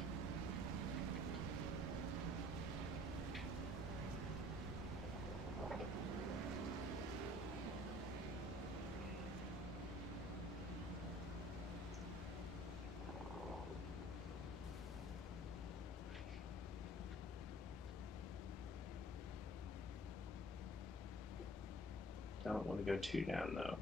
Don't want to go too down though.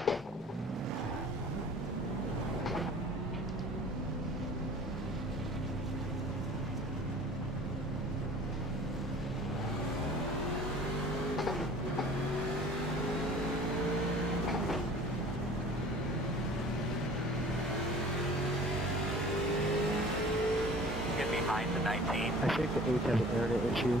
Get behind the 19. I think the 8 has an internet issue.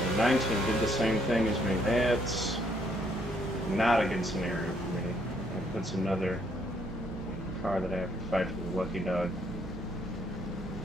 So 19 did the same thing as me. That's not a good scenario for me. That puts another car that I have to fight for the lucky dog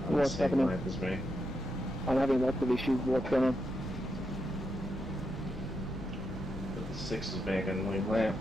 on the What's same happening? lap as me. I'm having lots of issues. What's going on? But Six is back on the lead lap.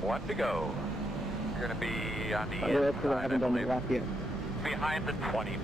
One to go. You're going to be on the well, that's because I inside, I haven't done the believe. Behind the 20.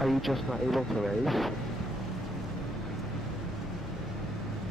Are you just not able to race?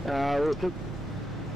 Uh, well, it took,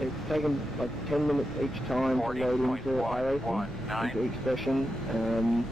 it's taken like 10 minutes each time to load into iRacing, into each session. Um,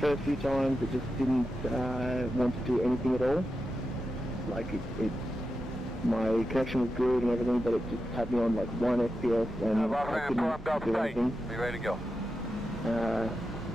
first few times it just didn't uh, want to do anything at all. Like it, it, my connection was good and everything, but it just had me on like one FPS and I couldn't do anything. Be ready to go. Uh,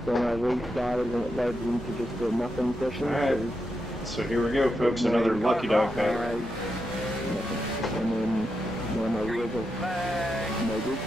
then I restarted and it loaded into just a nothing session. Alright. so So here we go, folks. Another lucky dog nothing. And then one of my was good.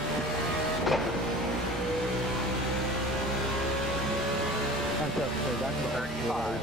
That's up, so that's what I'm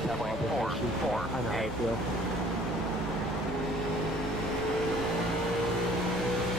35.44. I know how I feel.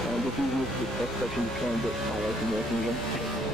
I'm just using this as a test session to try and get my working again.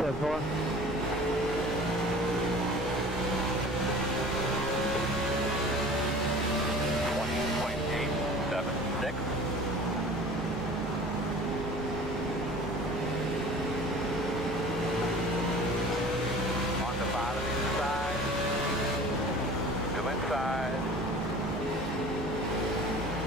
Yeah, Zora? Twenty point eight seven six. On the bottom inside. Still inside.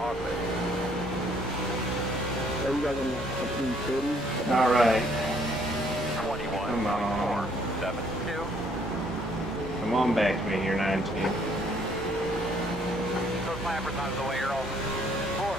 All good. Are you guys on like 1530? All right. Twenty-one Come on. seven two. Come on back to me here, 19. Those out of the way, Earl. Four.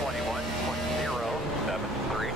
Twenty-one point zero seven three.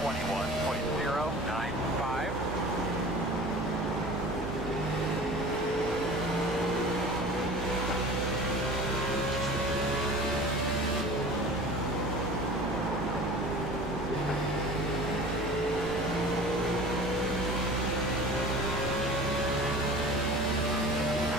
Twenty-one point zero nine five.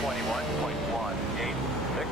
Twenty-one point one eight six.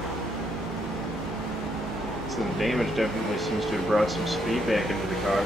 So the damage definitely seems to have brought some speed back into the car.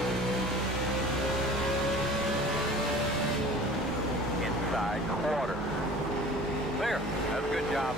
inside quarter. There, that's a good job.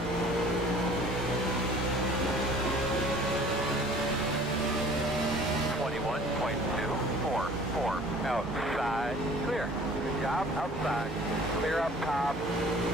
Twenty-one point two four four outside. Clear. Good job. Outside. Clear up top.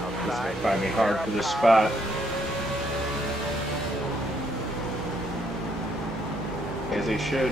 Outside. find me hard for this spot. As he should.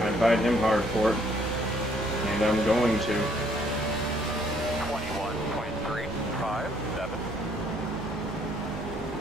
I fight him hard for it. And I'm going to. Twenty-one point three five seven.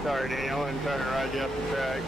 Sorry, Daniel, I'm trying to ride you up the track.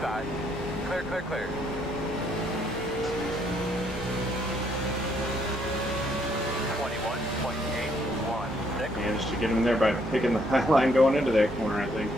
side. Clear, clear, clear. Managed to get him there by picking the high line going into that corner, I think.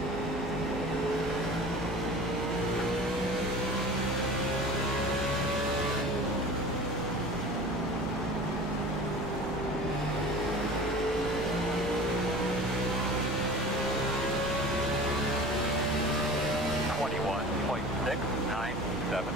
Twenty-one point six nine seven.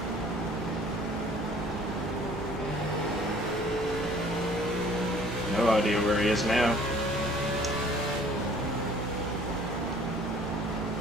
No idea where he is now.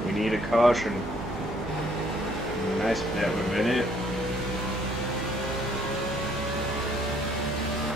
We need a caution. Nice, that would have been it.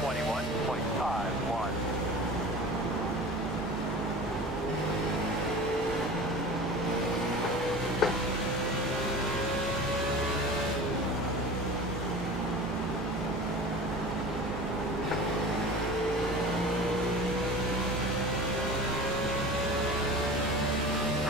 Twenty-one point five one.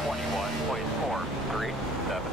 Twenty-one point four three seven.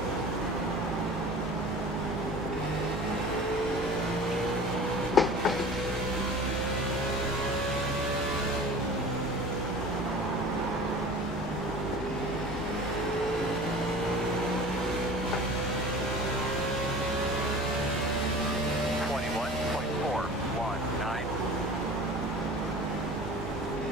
Twenty-one point four one nine.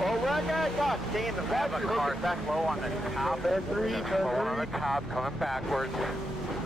Oh, that guy, god damn it, We why have did a car back low on the top? Bad three, There's bad on the top coming backwards.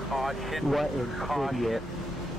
Caution. What is Caution. idiot?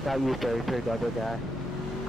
That used to refer to other guy.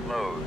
Close.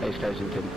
Hey, Stationton.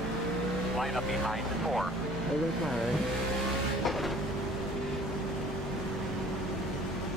Line up behind the four. Hey, where's my right?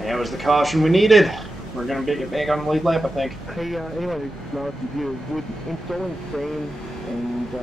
That was the caution we needed. We're gonna make it back on the lead lap, I think. Hey, uh, anyone who's not a would installing Steam and uh,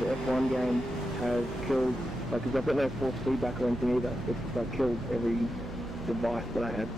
the F1 game have killed, like, because I've got no force feedback or anything either. It's like killed every device that I had.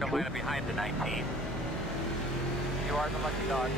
Gonna up behind the 19. You are the lucky dog.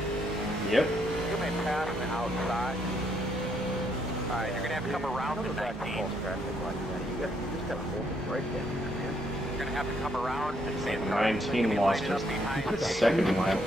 Yep. You may pass the outside. Alright, you're gonna have to come around the 19. traffic like that. You, got, you just gotta hold it right there, man. You're gonna have to come around and see The the 19 lost his second lap.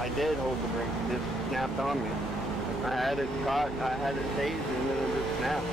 I did hold the brake. It just snapped on me. I had it caught. I had it phased, and then it just snapped.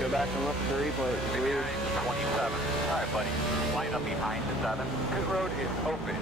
Go back and look at the replay. It's weird. Behind 27. Alright, buddy. Line up behind the 7. Pit road is open.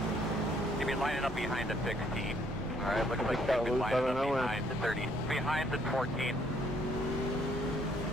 You've been lining up behind the 16. Alright, looks like you've been lining up nowhere. behind the 30. Behind the 14.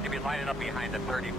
You've been lining up behind the 30.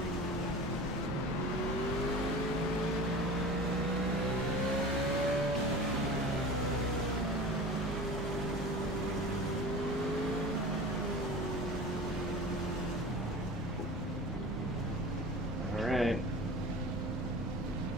Alright.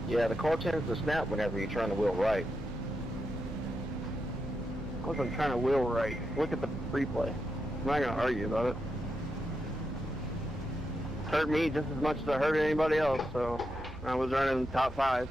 Yeah, the car tends to snap whenever you turn the wheel right. I wasn't trying to wheel right. Look at the replay. I'm not gonna argue about it. Hurt me just as much as it hurt anybody else. So I was running top five.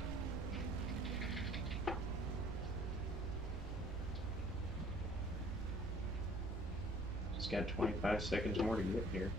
Just got 25 seconds more to get here.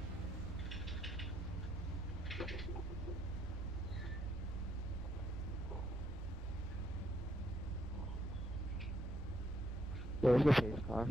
Where's the pace car?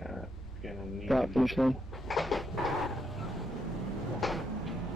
Uh, gonna need Start finish line.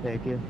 Thank you.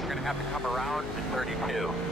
You're gonna have to come around to 32.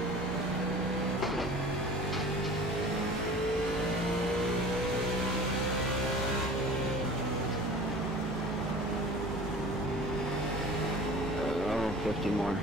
50 more.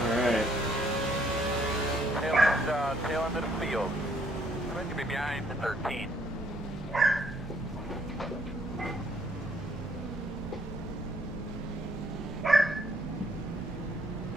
Alright. Tail end, uh, tail end of the field. Going to be behind the 13.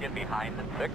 Get behind the 6.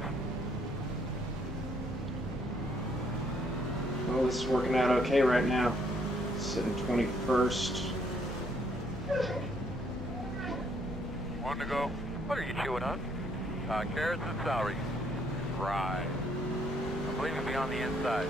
Well, this is working out okay right now. Sitting 21st. One to go. What are you chewing on? Uh, carrots and celery. Right. I believe you'll be on the inside.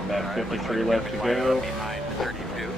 About All right, looks 53 left to you're gonna be go. lined up Behind 32.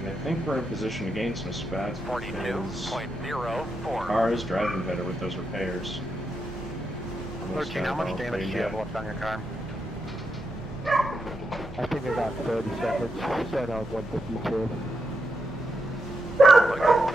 And I think we're in position to gain some spots because 42.04. car is driving better with those repairs. Almost 13, how much damage do you have left on your car? I think I got 30 seconds. Set out 152.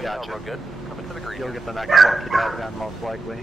Gotcha. Gotcha. Real good. Coming to the green. You'll get the next one you have done most likely.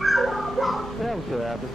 Yeah, we'll see what happens.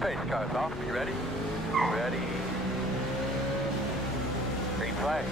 Pace cars off. You ready? Ready. Green flag.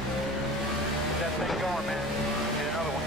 Get that thing going, man. Get another one.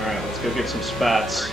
Alright, let's go get some spots.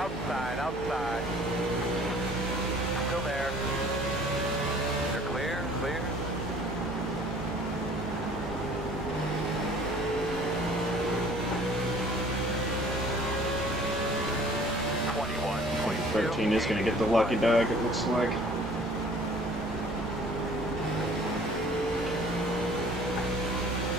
Outside, outside. Still there. They're clear, clear. 13 is going to get the lucky dog, it looks like.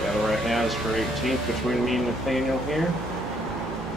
Battle right now is for 18th between me and Nathaniel here.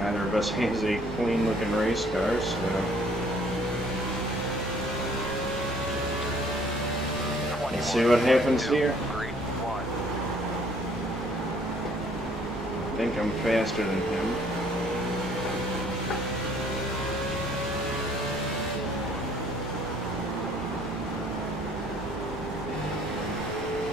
Neither of us has a clean looking race car, so let's see what happens here. I think I'm faster than him.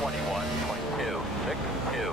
Twenty-one point two six two.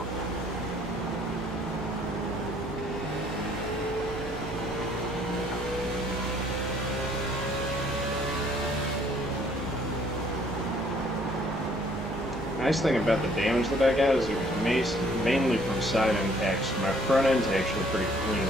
Nice thing about the damage that I got is it was mainly from side impacts. My front end's actually pretty clean.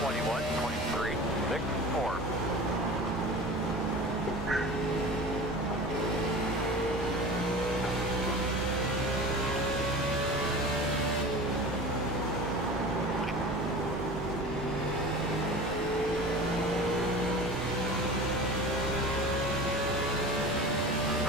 Twenty-one point three six four.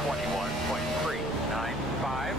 Twenty-one point three nine five.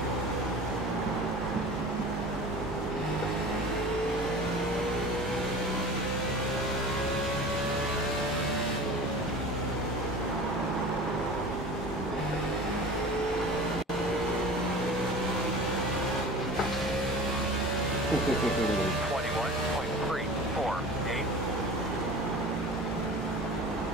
Twenty-one point three four eight.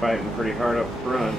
fighting pretty hard up front.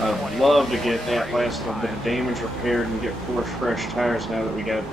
I'd love to get that last little bit of damage repaired and get four fresh tires now that we got.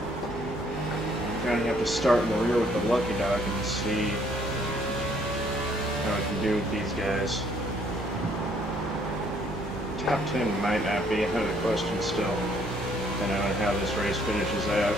Gonna have to start in the rear with the Lucky Dog and see how we can do with these guys. Top 10 might not be out of the question still, depending on how this race finishes out.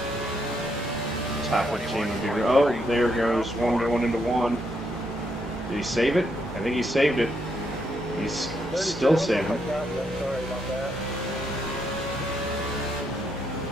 Top 15 would be. Oh, there goes one going into one. Did he save it? I think he saved it. He's still saving.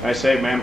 I save, man.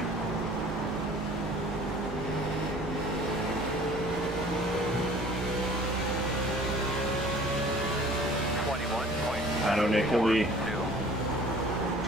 I know Nick will be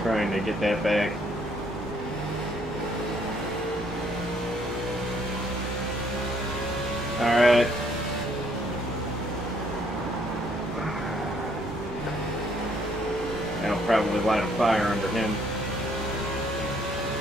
trying to get that back. Alright. I'll probably light a fire under him.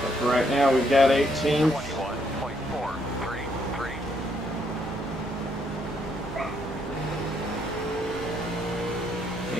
But for right now, we've got 18. Twenty-one point four three three.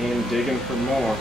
And digging for more.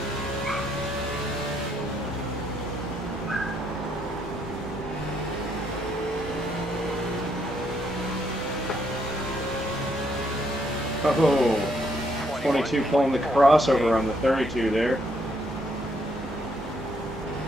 Oh, 22 pulling the crossover on the 32 there.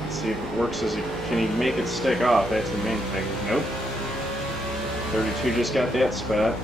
Let's see if it works as he can he make it stick off. That's the main thing. Nope. 32 just got that spot.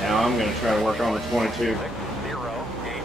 Now I'm going to try to work on the 22. Six, zero, eight.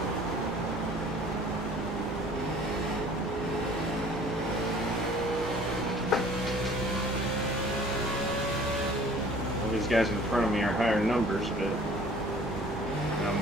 All these guys in front of me are higher numbers, but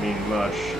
mean much. It's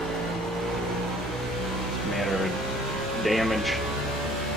a matter of damage.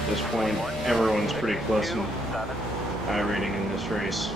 At this point, everyone's pretty close in high rating in this race.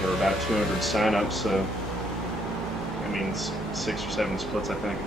There are about 200 signups, so that means six or seven splits, I think.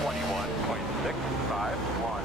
Twenty-one point six five one.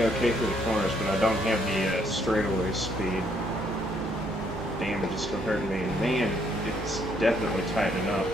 Okay through the corners, but I don't have the uh, straightaway speed. Damage is still hurting me, and man, it's definitely tightening up.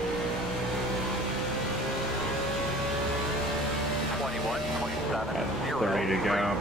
Twenty-one point seven Got zero. 30 to go.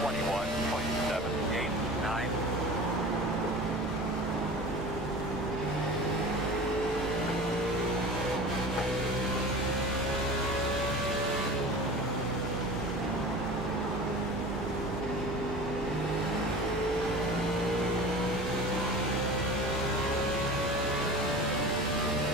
Twenty-one point seven eight nine.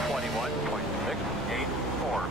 Twenty-one point six eight four.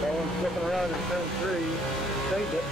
That one's flipping around in turn three. Saved it.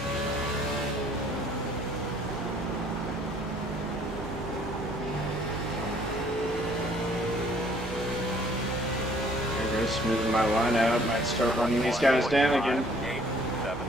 Smoothing my line out. Might start running these guys down again. Eight seven.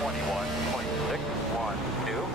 Twenty-one point six one two.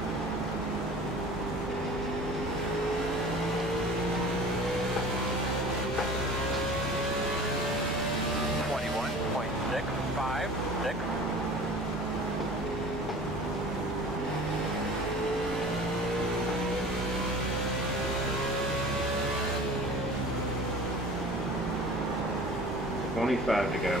25 to go.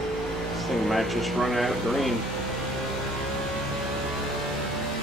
This thing might just run out of green.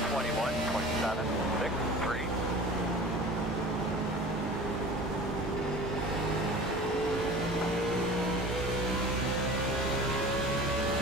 21, 27, 6, 3.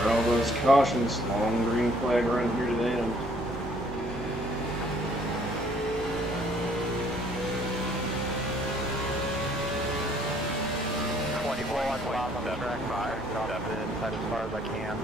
All those cautions, long green flag run here to the end. Twenty-four, Well, I stop on the 27, track, five, get off seven. the inside as far as I can.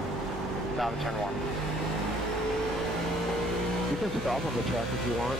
Down to turn one. You can stop on the track if you want.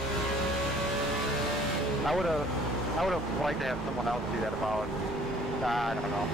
I would have, I would have liked to have someone else do that about, uh, I don't know,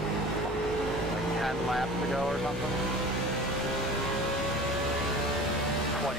like 10 laps ago or something.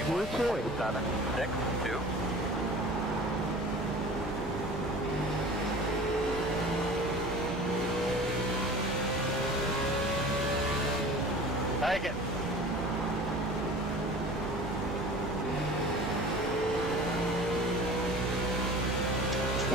21, 27, 6, 2.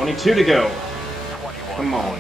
22 to go. Come on.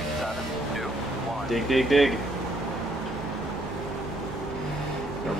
Dig, dig, dig.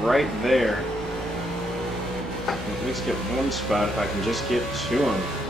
Right there. At least get one spot if I can just get to them.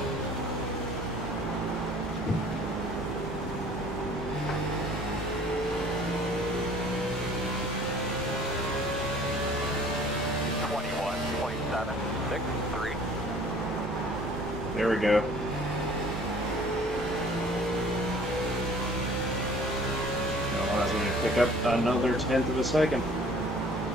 A second.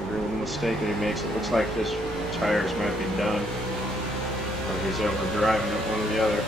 Every little mistake that he makes, it looks like his tires might be done. Or he's over driving it one or the other.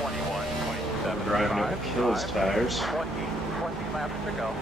21, 27, Driving it will 5, kill his 5, tires. 20, 20 laps to go.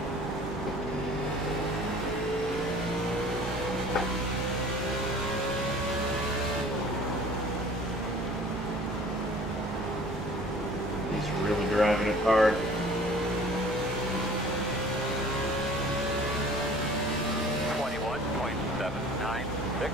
1.796.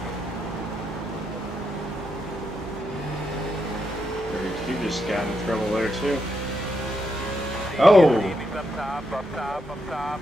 You just got in trouble there too. Oh! Up top, up top, up top.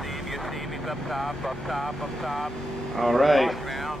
Steve, you see me up top, up top, up top. All right.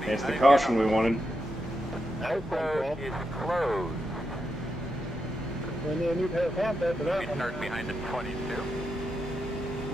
It's the caution we wanted. Airport is closed. We knew you'd have had that, but I... We start behind the 22.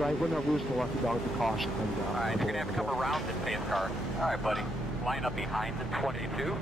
Right, when I lose the lucky dog, the caution comes out. Uh, Alright, you're gonna have to come around this pace car. Alright, buddy. Line up behind the twenty-two.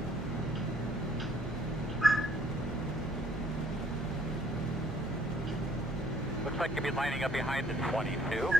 Looks like you'll be lining up behind the twenty-two.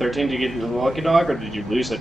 13, did you get the lucky dog or did you lose it?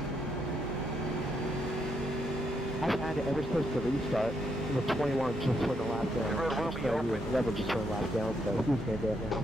I've had it ever since the restart. The 21 just went a lap down. The road will be open. 11 just went a lap down, so he's gonna do it now.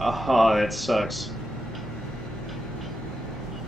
Oh, that sucks.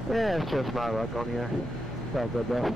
Yeah, it's just my luck on here. It's all good though.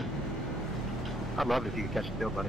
I'd love it if you could catch a deal, buddy.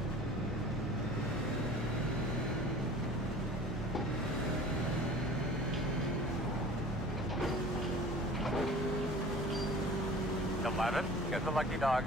Eleven. Got the lucky dog.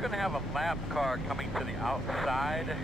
Gonna have a lap car coming to the outside.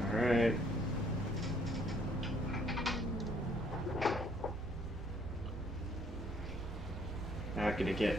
All right. Not gonna get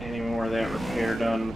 any more of that repair done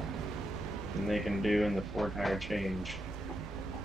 than they can do in the change.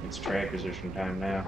It's track position time now.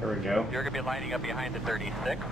There we go. You're gonna be lining up behind the thirty-six.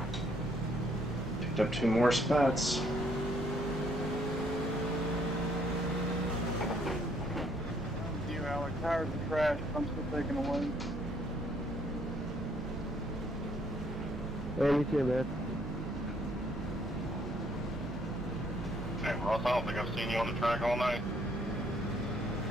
Picked up two more spots. You, Alex. Tires are trash. I'm still taking away. Hey, you too, man. Hey, Ross, I don't think I've seen you on the track all night.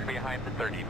Behind the 36.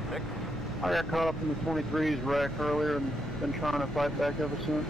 I got caught up in the 23's wreck earlier and been trying to fight back ever since.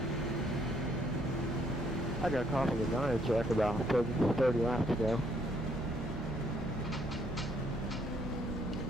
I got caught in the 9's wreck about 30, 30 laps ago.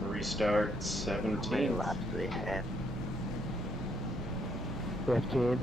Restart 17. How many laps do they have? 15.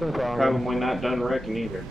No. Probably not done wrecking either.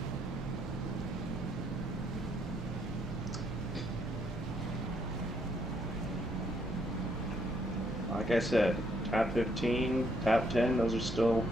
Like I said, top 15, top 10, those are still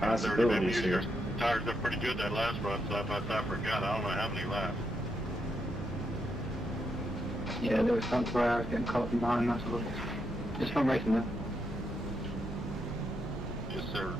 possibilities here. Tires are pretty good that last run, side by side forgot, I don't know how many left. Yeah, there was times where I was getting caught behind, that's all. Just from racing there. Yes, sir.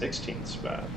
Sixteenth spot.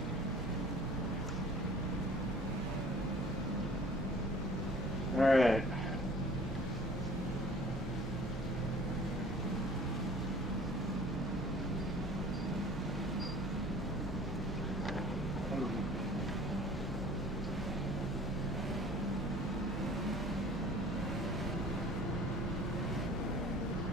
All right.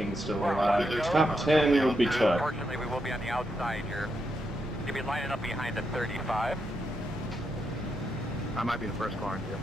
Top 15 still alive. Top 10 will be uh, tough. Unfortunately, we will be on the outside here. You'll be lining up behind the 35, I might be the first car in here.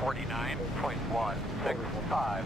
49.165.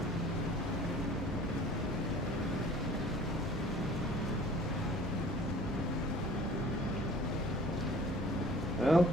Well,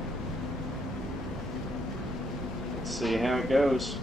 let's see how it goes.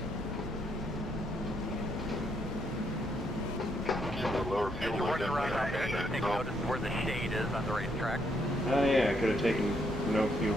Yeah, the lower As fuel you're would working around out there, definitely you have take that. notice where the shade is on the racetrack. Oh yeah, I could have taken no fuel.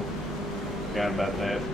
Forgot about that. All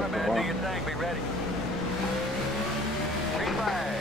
right, man, do your thing. Be ready. Green flag.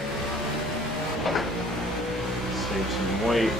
Save some weight.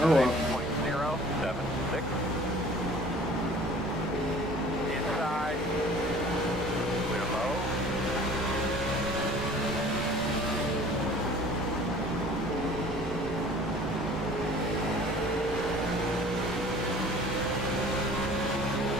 Oh, well. 39.076. Inside. Clear low.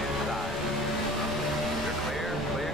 Inside. You're clear, clear.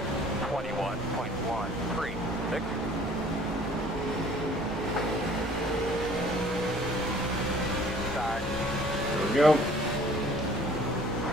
21.136. Inside. There we go.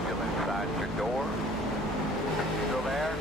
Still inside your door. Still there.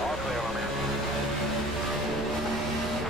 All clear on there.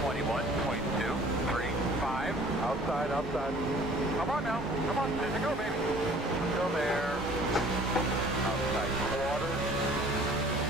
21.235. Outside, outside. Come on now. Come on. There you go, baby. Still there. Outside quarter.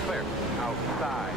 Clear. Outside.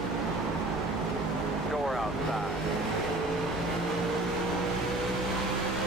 Door outside.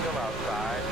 Still outside.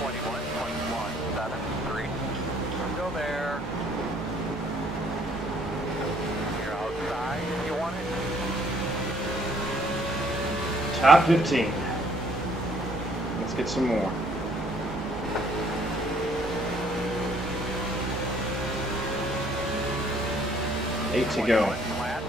21.173. Still there. You're outside if you want it. Top 15. Let's get some more. Eight to go. 21 flat.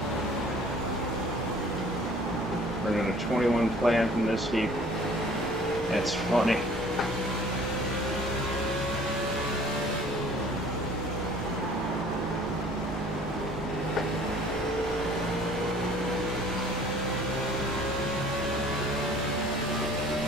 Running a 21 plan from this heap. It's funny.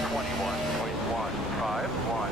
Twenty-one point one five one.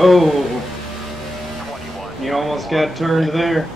Oh, you almost got turned there.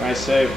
Nice save.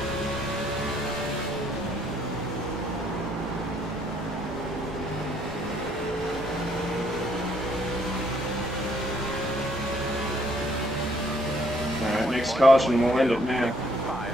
Alright, next caution, we'll end it now. Five.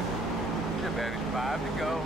Five to go.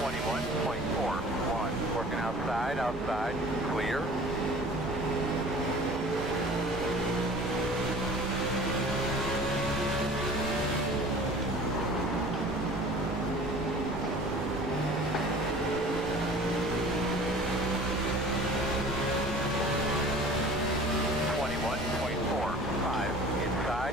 Twenty-one point four one. Working outside, outside, clear.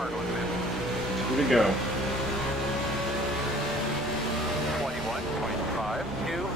hard one, man. Two to go. 21, 25, 2,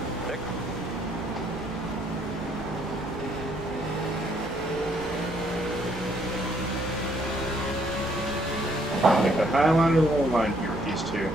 6. Make the high line here with these two.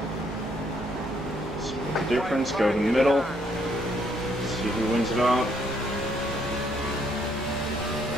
Split the difference, go to the middle. See who wins it off.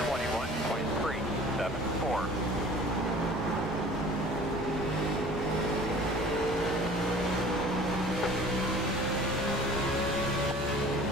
21.374.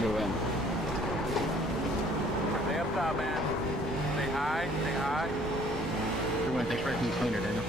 Move in. Stay up top, man. Stay high, stay high. Everyone, thanks for making me cleaner, Daniel.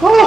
Dude, you're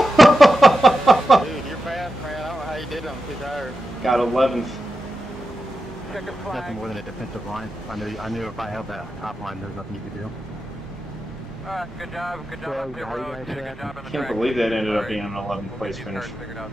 fast, man. I don't know how you did it. I'm too tired. Got 11th. Check your Nothing flag. more than a defensive line. I knew, I knew if I held that top line, there's nothing you could do. Alright, good job, good job Well, up the how you road. Did a good job on the Can't track. believe that ended up being an 11th We'll place finish. cars figured out.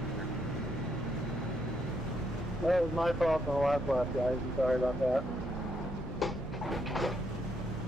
That was my fault on the last lap, guys. I'm sorry about that.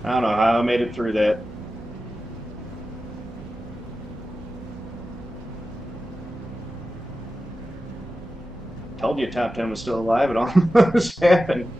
I don't know how I made it through that. Told you top 10 was still alive. It almost happened.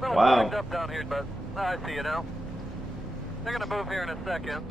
Little Wow. up down here, but I see you now. They're gonna move here in a second.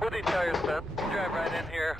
We'll detail your. Drive right in here.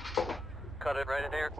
Cut it right in here.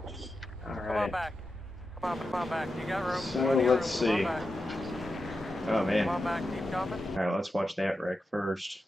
Come on back. Come on, come on back. You got room. So, let's room. see. Oh, come. Oh, Come man. on back. Keep coming. Alright, let's watch that wreck first.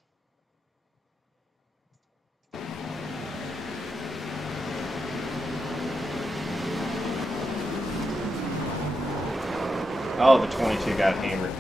Oh, the 22 got hammered.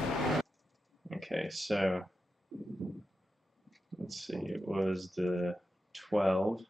Okay, so let's see, it was the 12.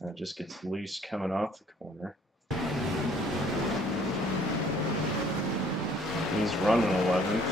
And it just gets loose coming off the corner. He's running 11th.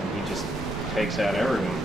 And he just takes out everyone.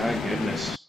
My goodness.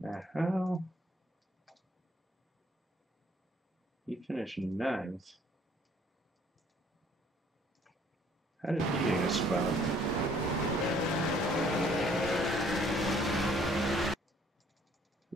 Now, how? He finished ninth. How did he get a spot?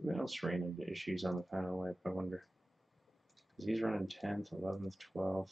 Who else ran into issues on the final lap, I wonder? Because he's running 10th, 11th, 12th.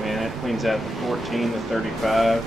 Yeah, man, that the 14, the 35,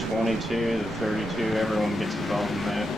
the 22, the 32. Everyone gets involved in that.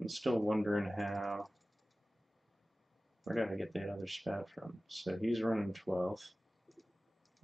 I'm still wondering how. Where did I get that other spot from? So he's running 12,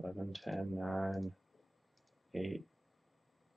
11, 10, 9, 8,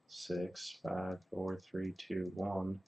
six, five, four, three, two, one.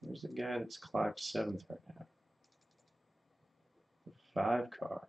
Where's the guy that's clocked seventh right now? Five car.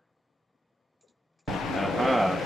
Aha.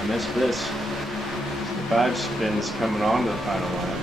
I missed this. The five spins coming on to the final lap.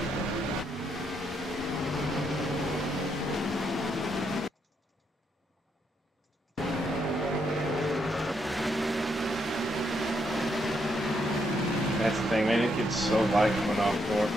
That's the thing, man. It gets so light coming off court.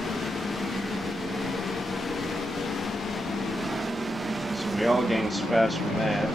So we all gain space from that.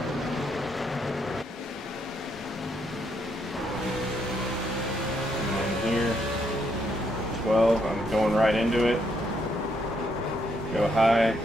And then here, 12, I'm going right into it. Go high,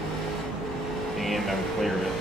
and I'm clear of it.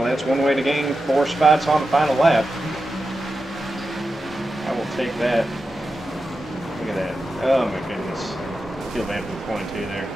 Well, that's one way to gain four spots on the final lap. I will take that. Look at that. Oh my goodness. I feel bad for the 22 there.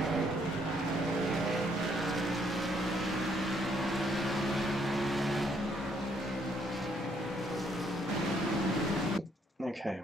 Okay.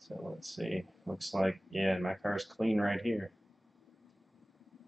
So let's see. Looks like, yeah, my car's clean right here.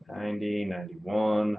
90, 91.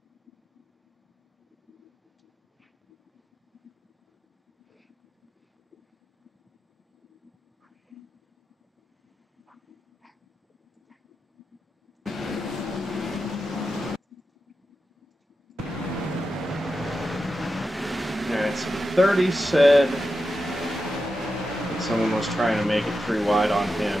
Alright, so 30 said that someone was trying to make it three wide on him.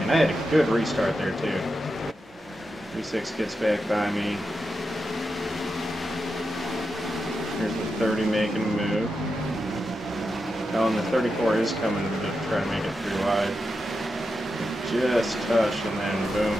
And I had a good restart there too. 36 gets back by me. Here's the 30 making a move. Oh, and the 34 is coming to try to make it three wide. Just touched, and then boom.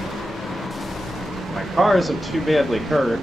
My car isn't too badly hurt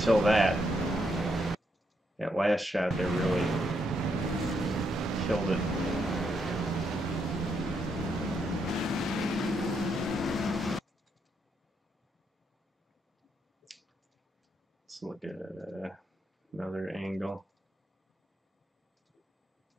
until that. That last shot there really killed it. Let's look at uh, another angle.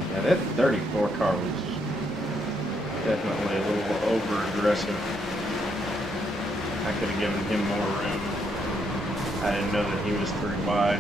Yeah, that 34 car was definitely a little over aggressive. I could have given him more room. I didn't know that he was three wide.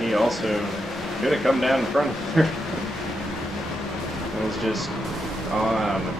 He also could have come down in front of her. it was just on.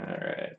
Alright.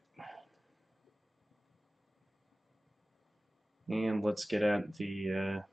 And let's get at the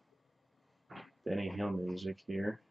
uh, Benny Hill music here.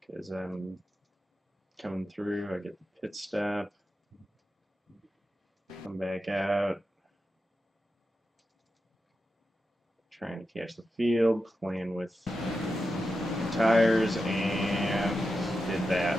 Because I'm coming through, I get the pit stop, come back out, trying to catch the field, playing with tires, and did that.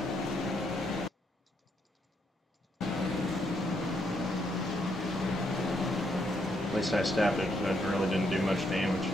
At least I stopped it because it really didn't do much damage.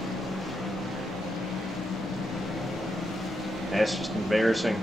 That's just embarrassing.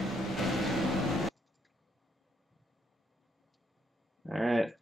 Alright.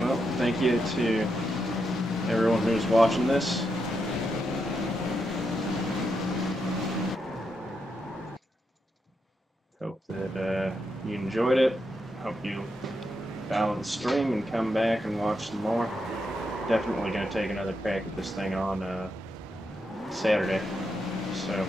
Well, you to everyone who's watching this. Hope that uh, you enjoyed it. Hope you follow the stream and come back and watch some more. Definitely going to take another crack at this thing on uh, Saturday. So,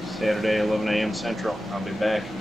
Saturday, 11 a.m. Central. I'll be back.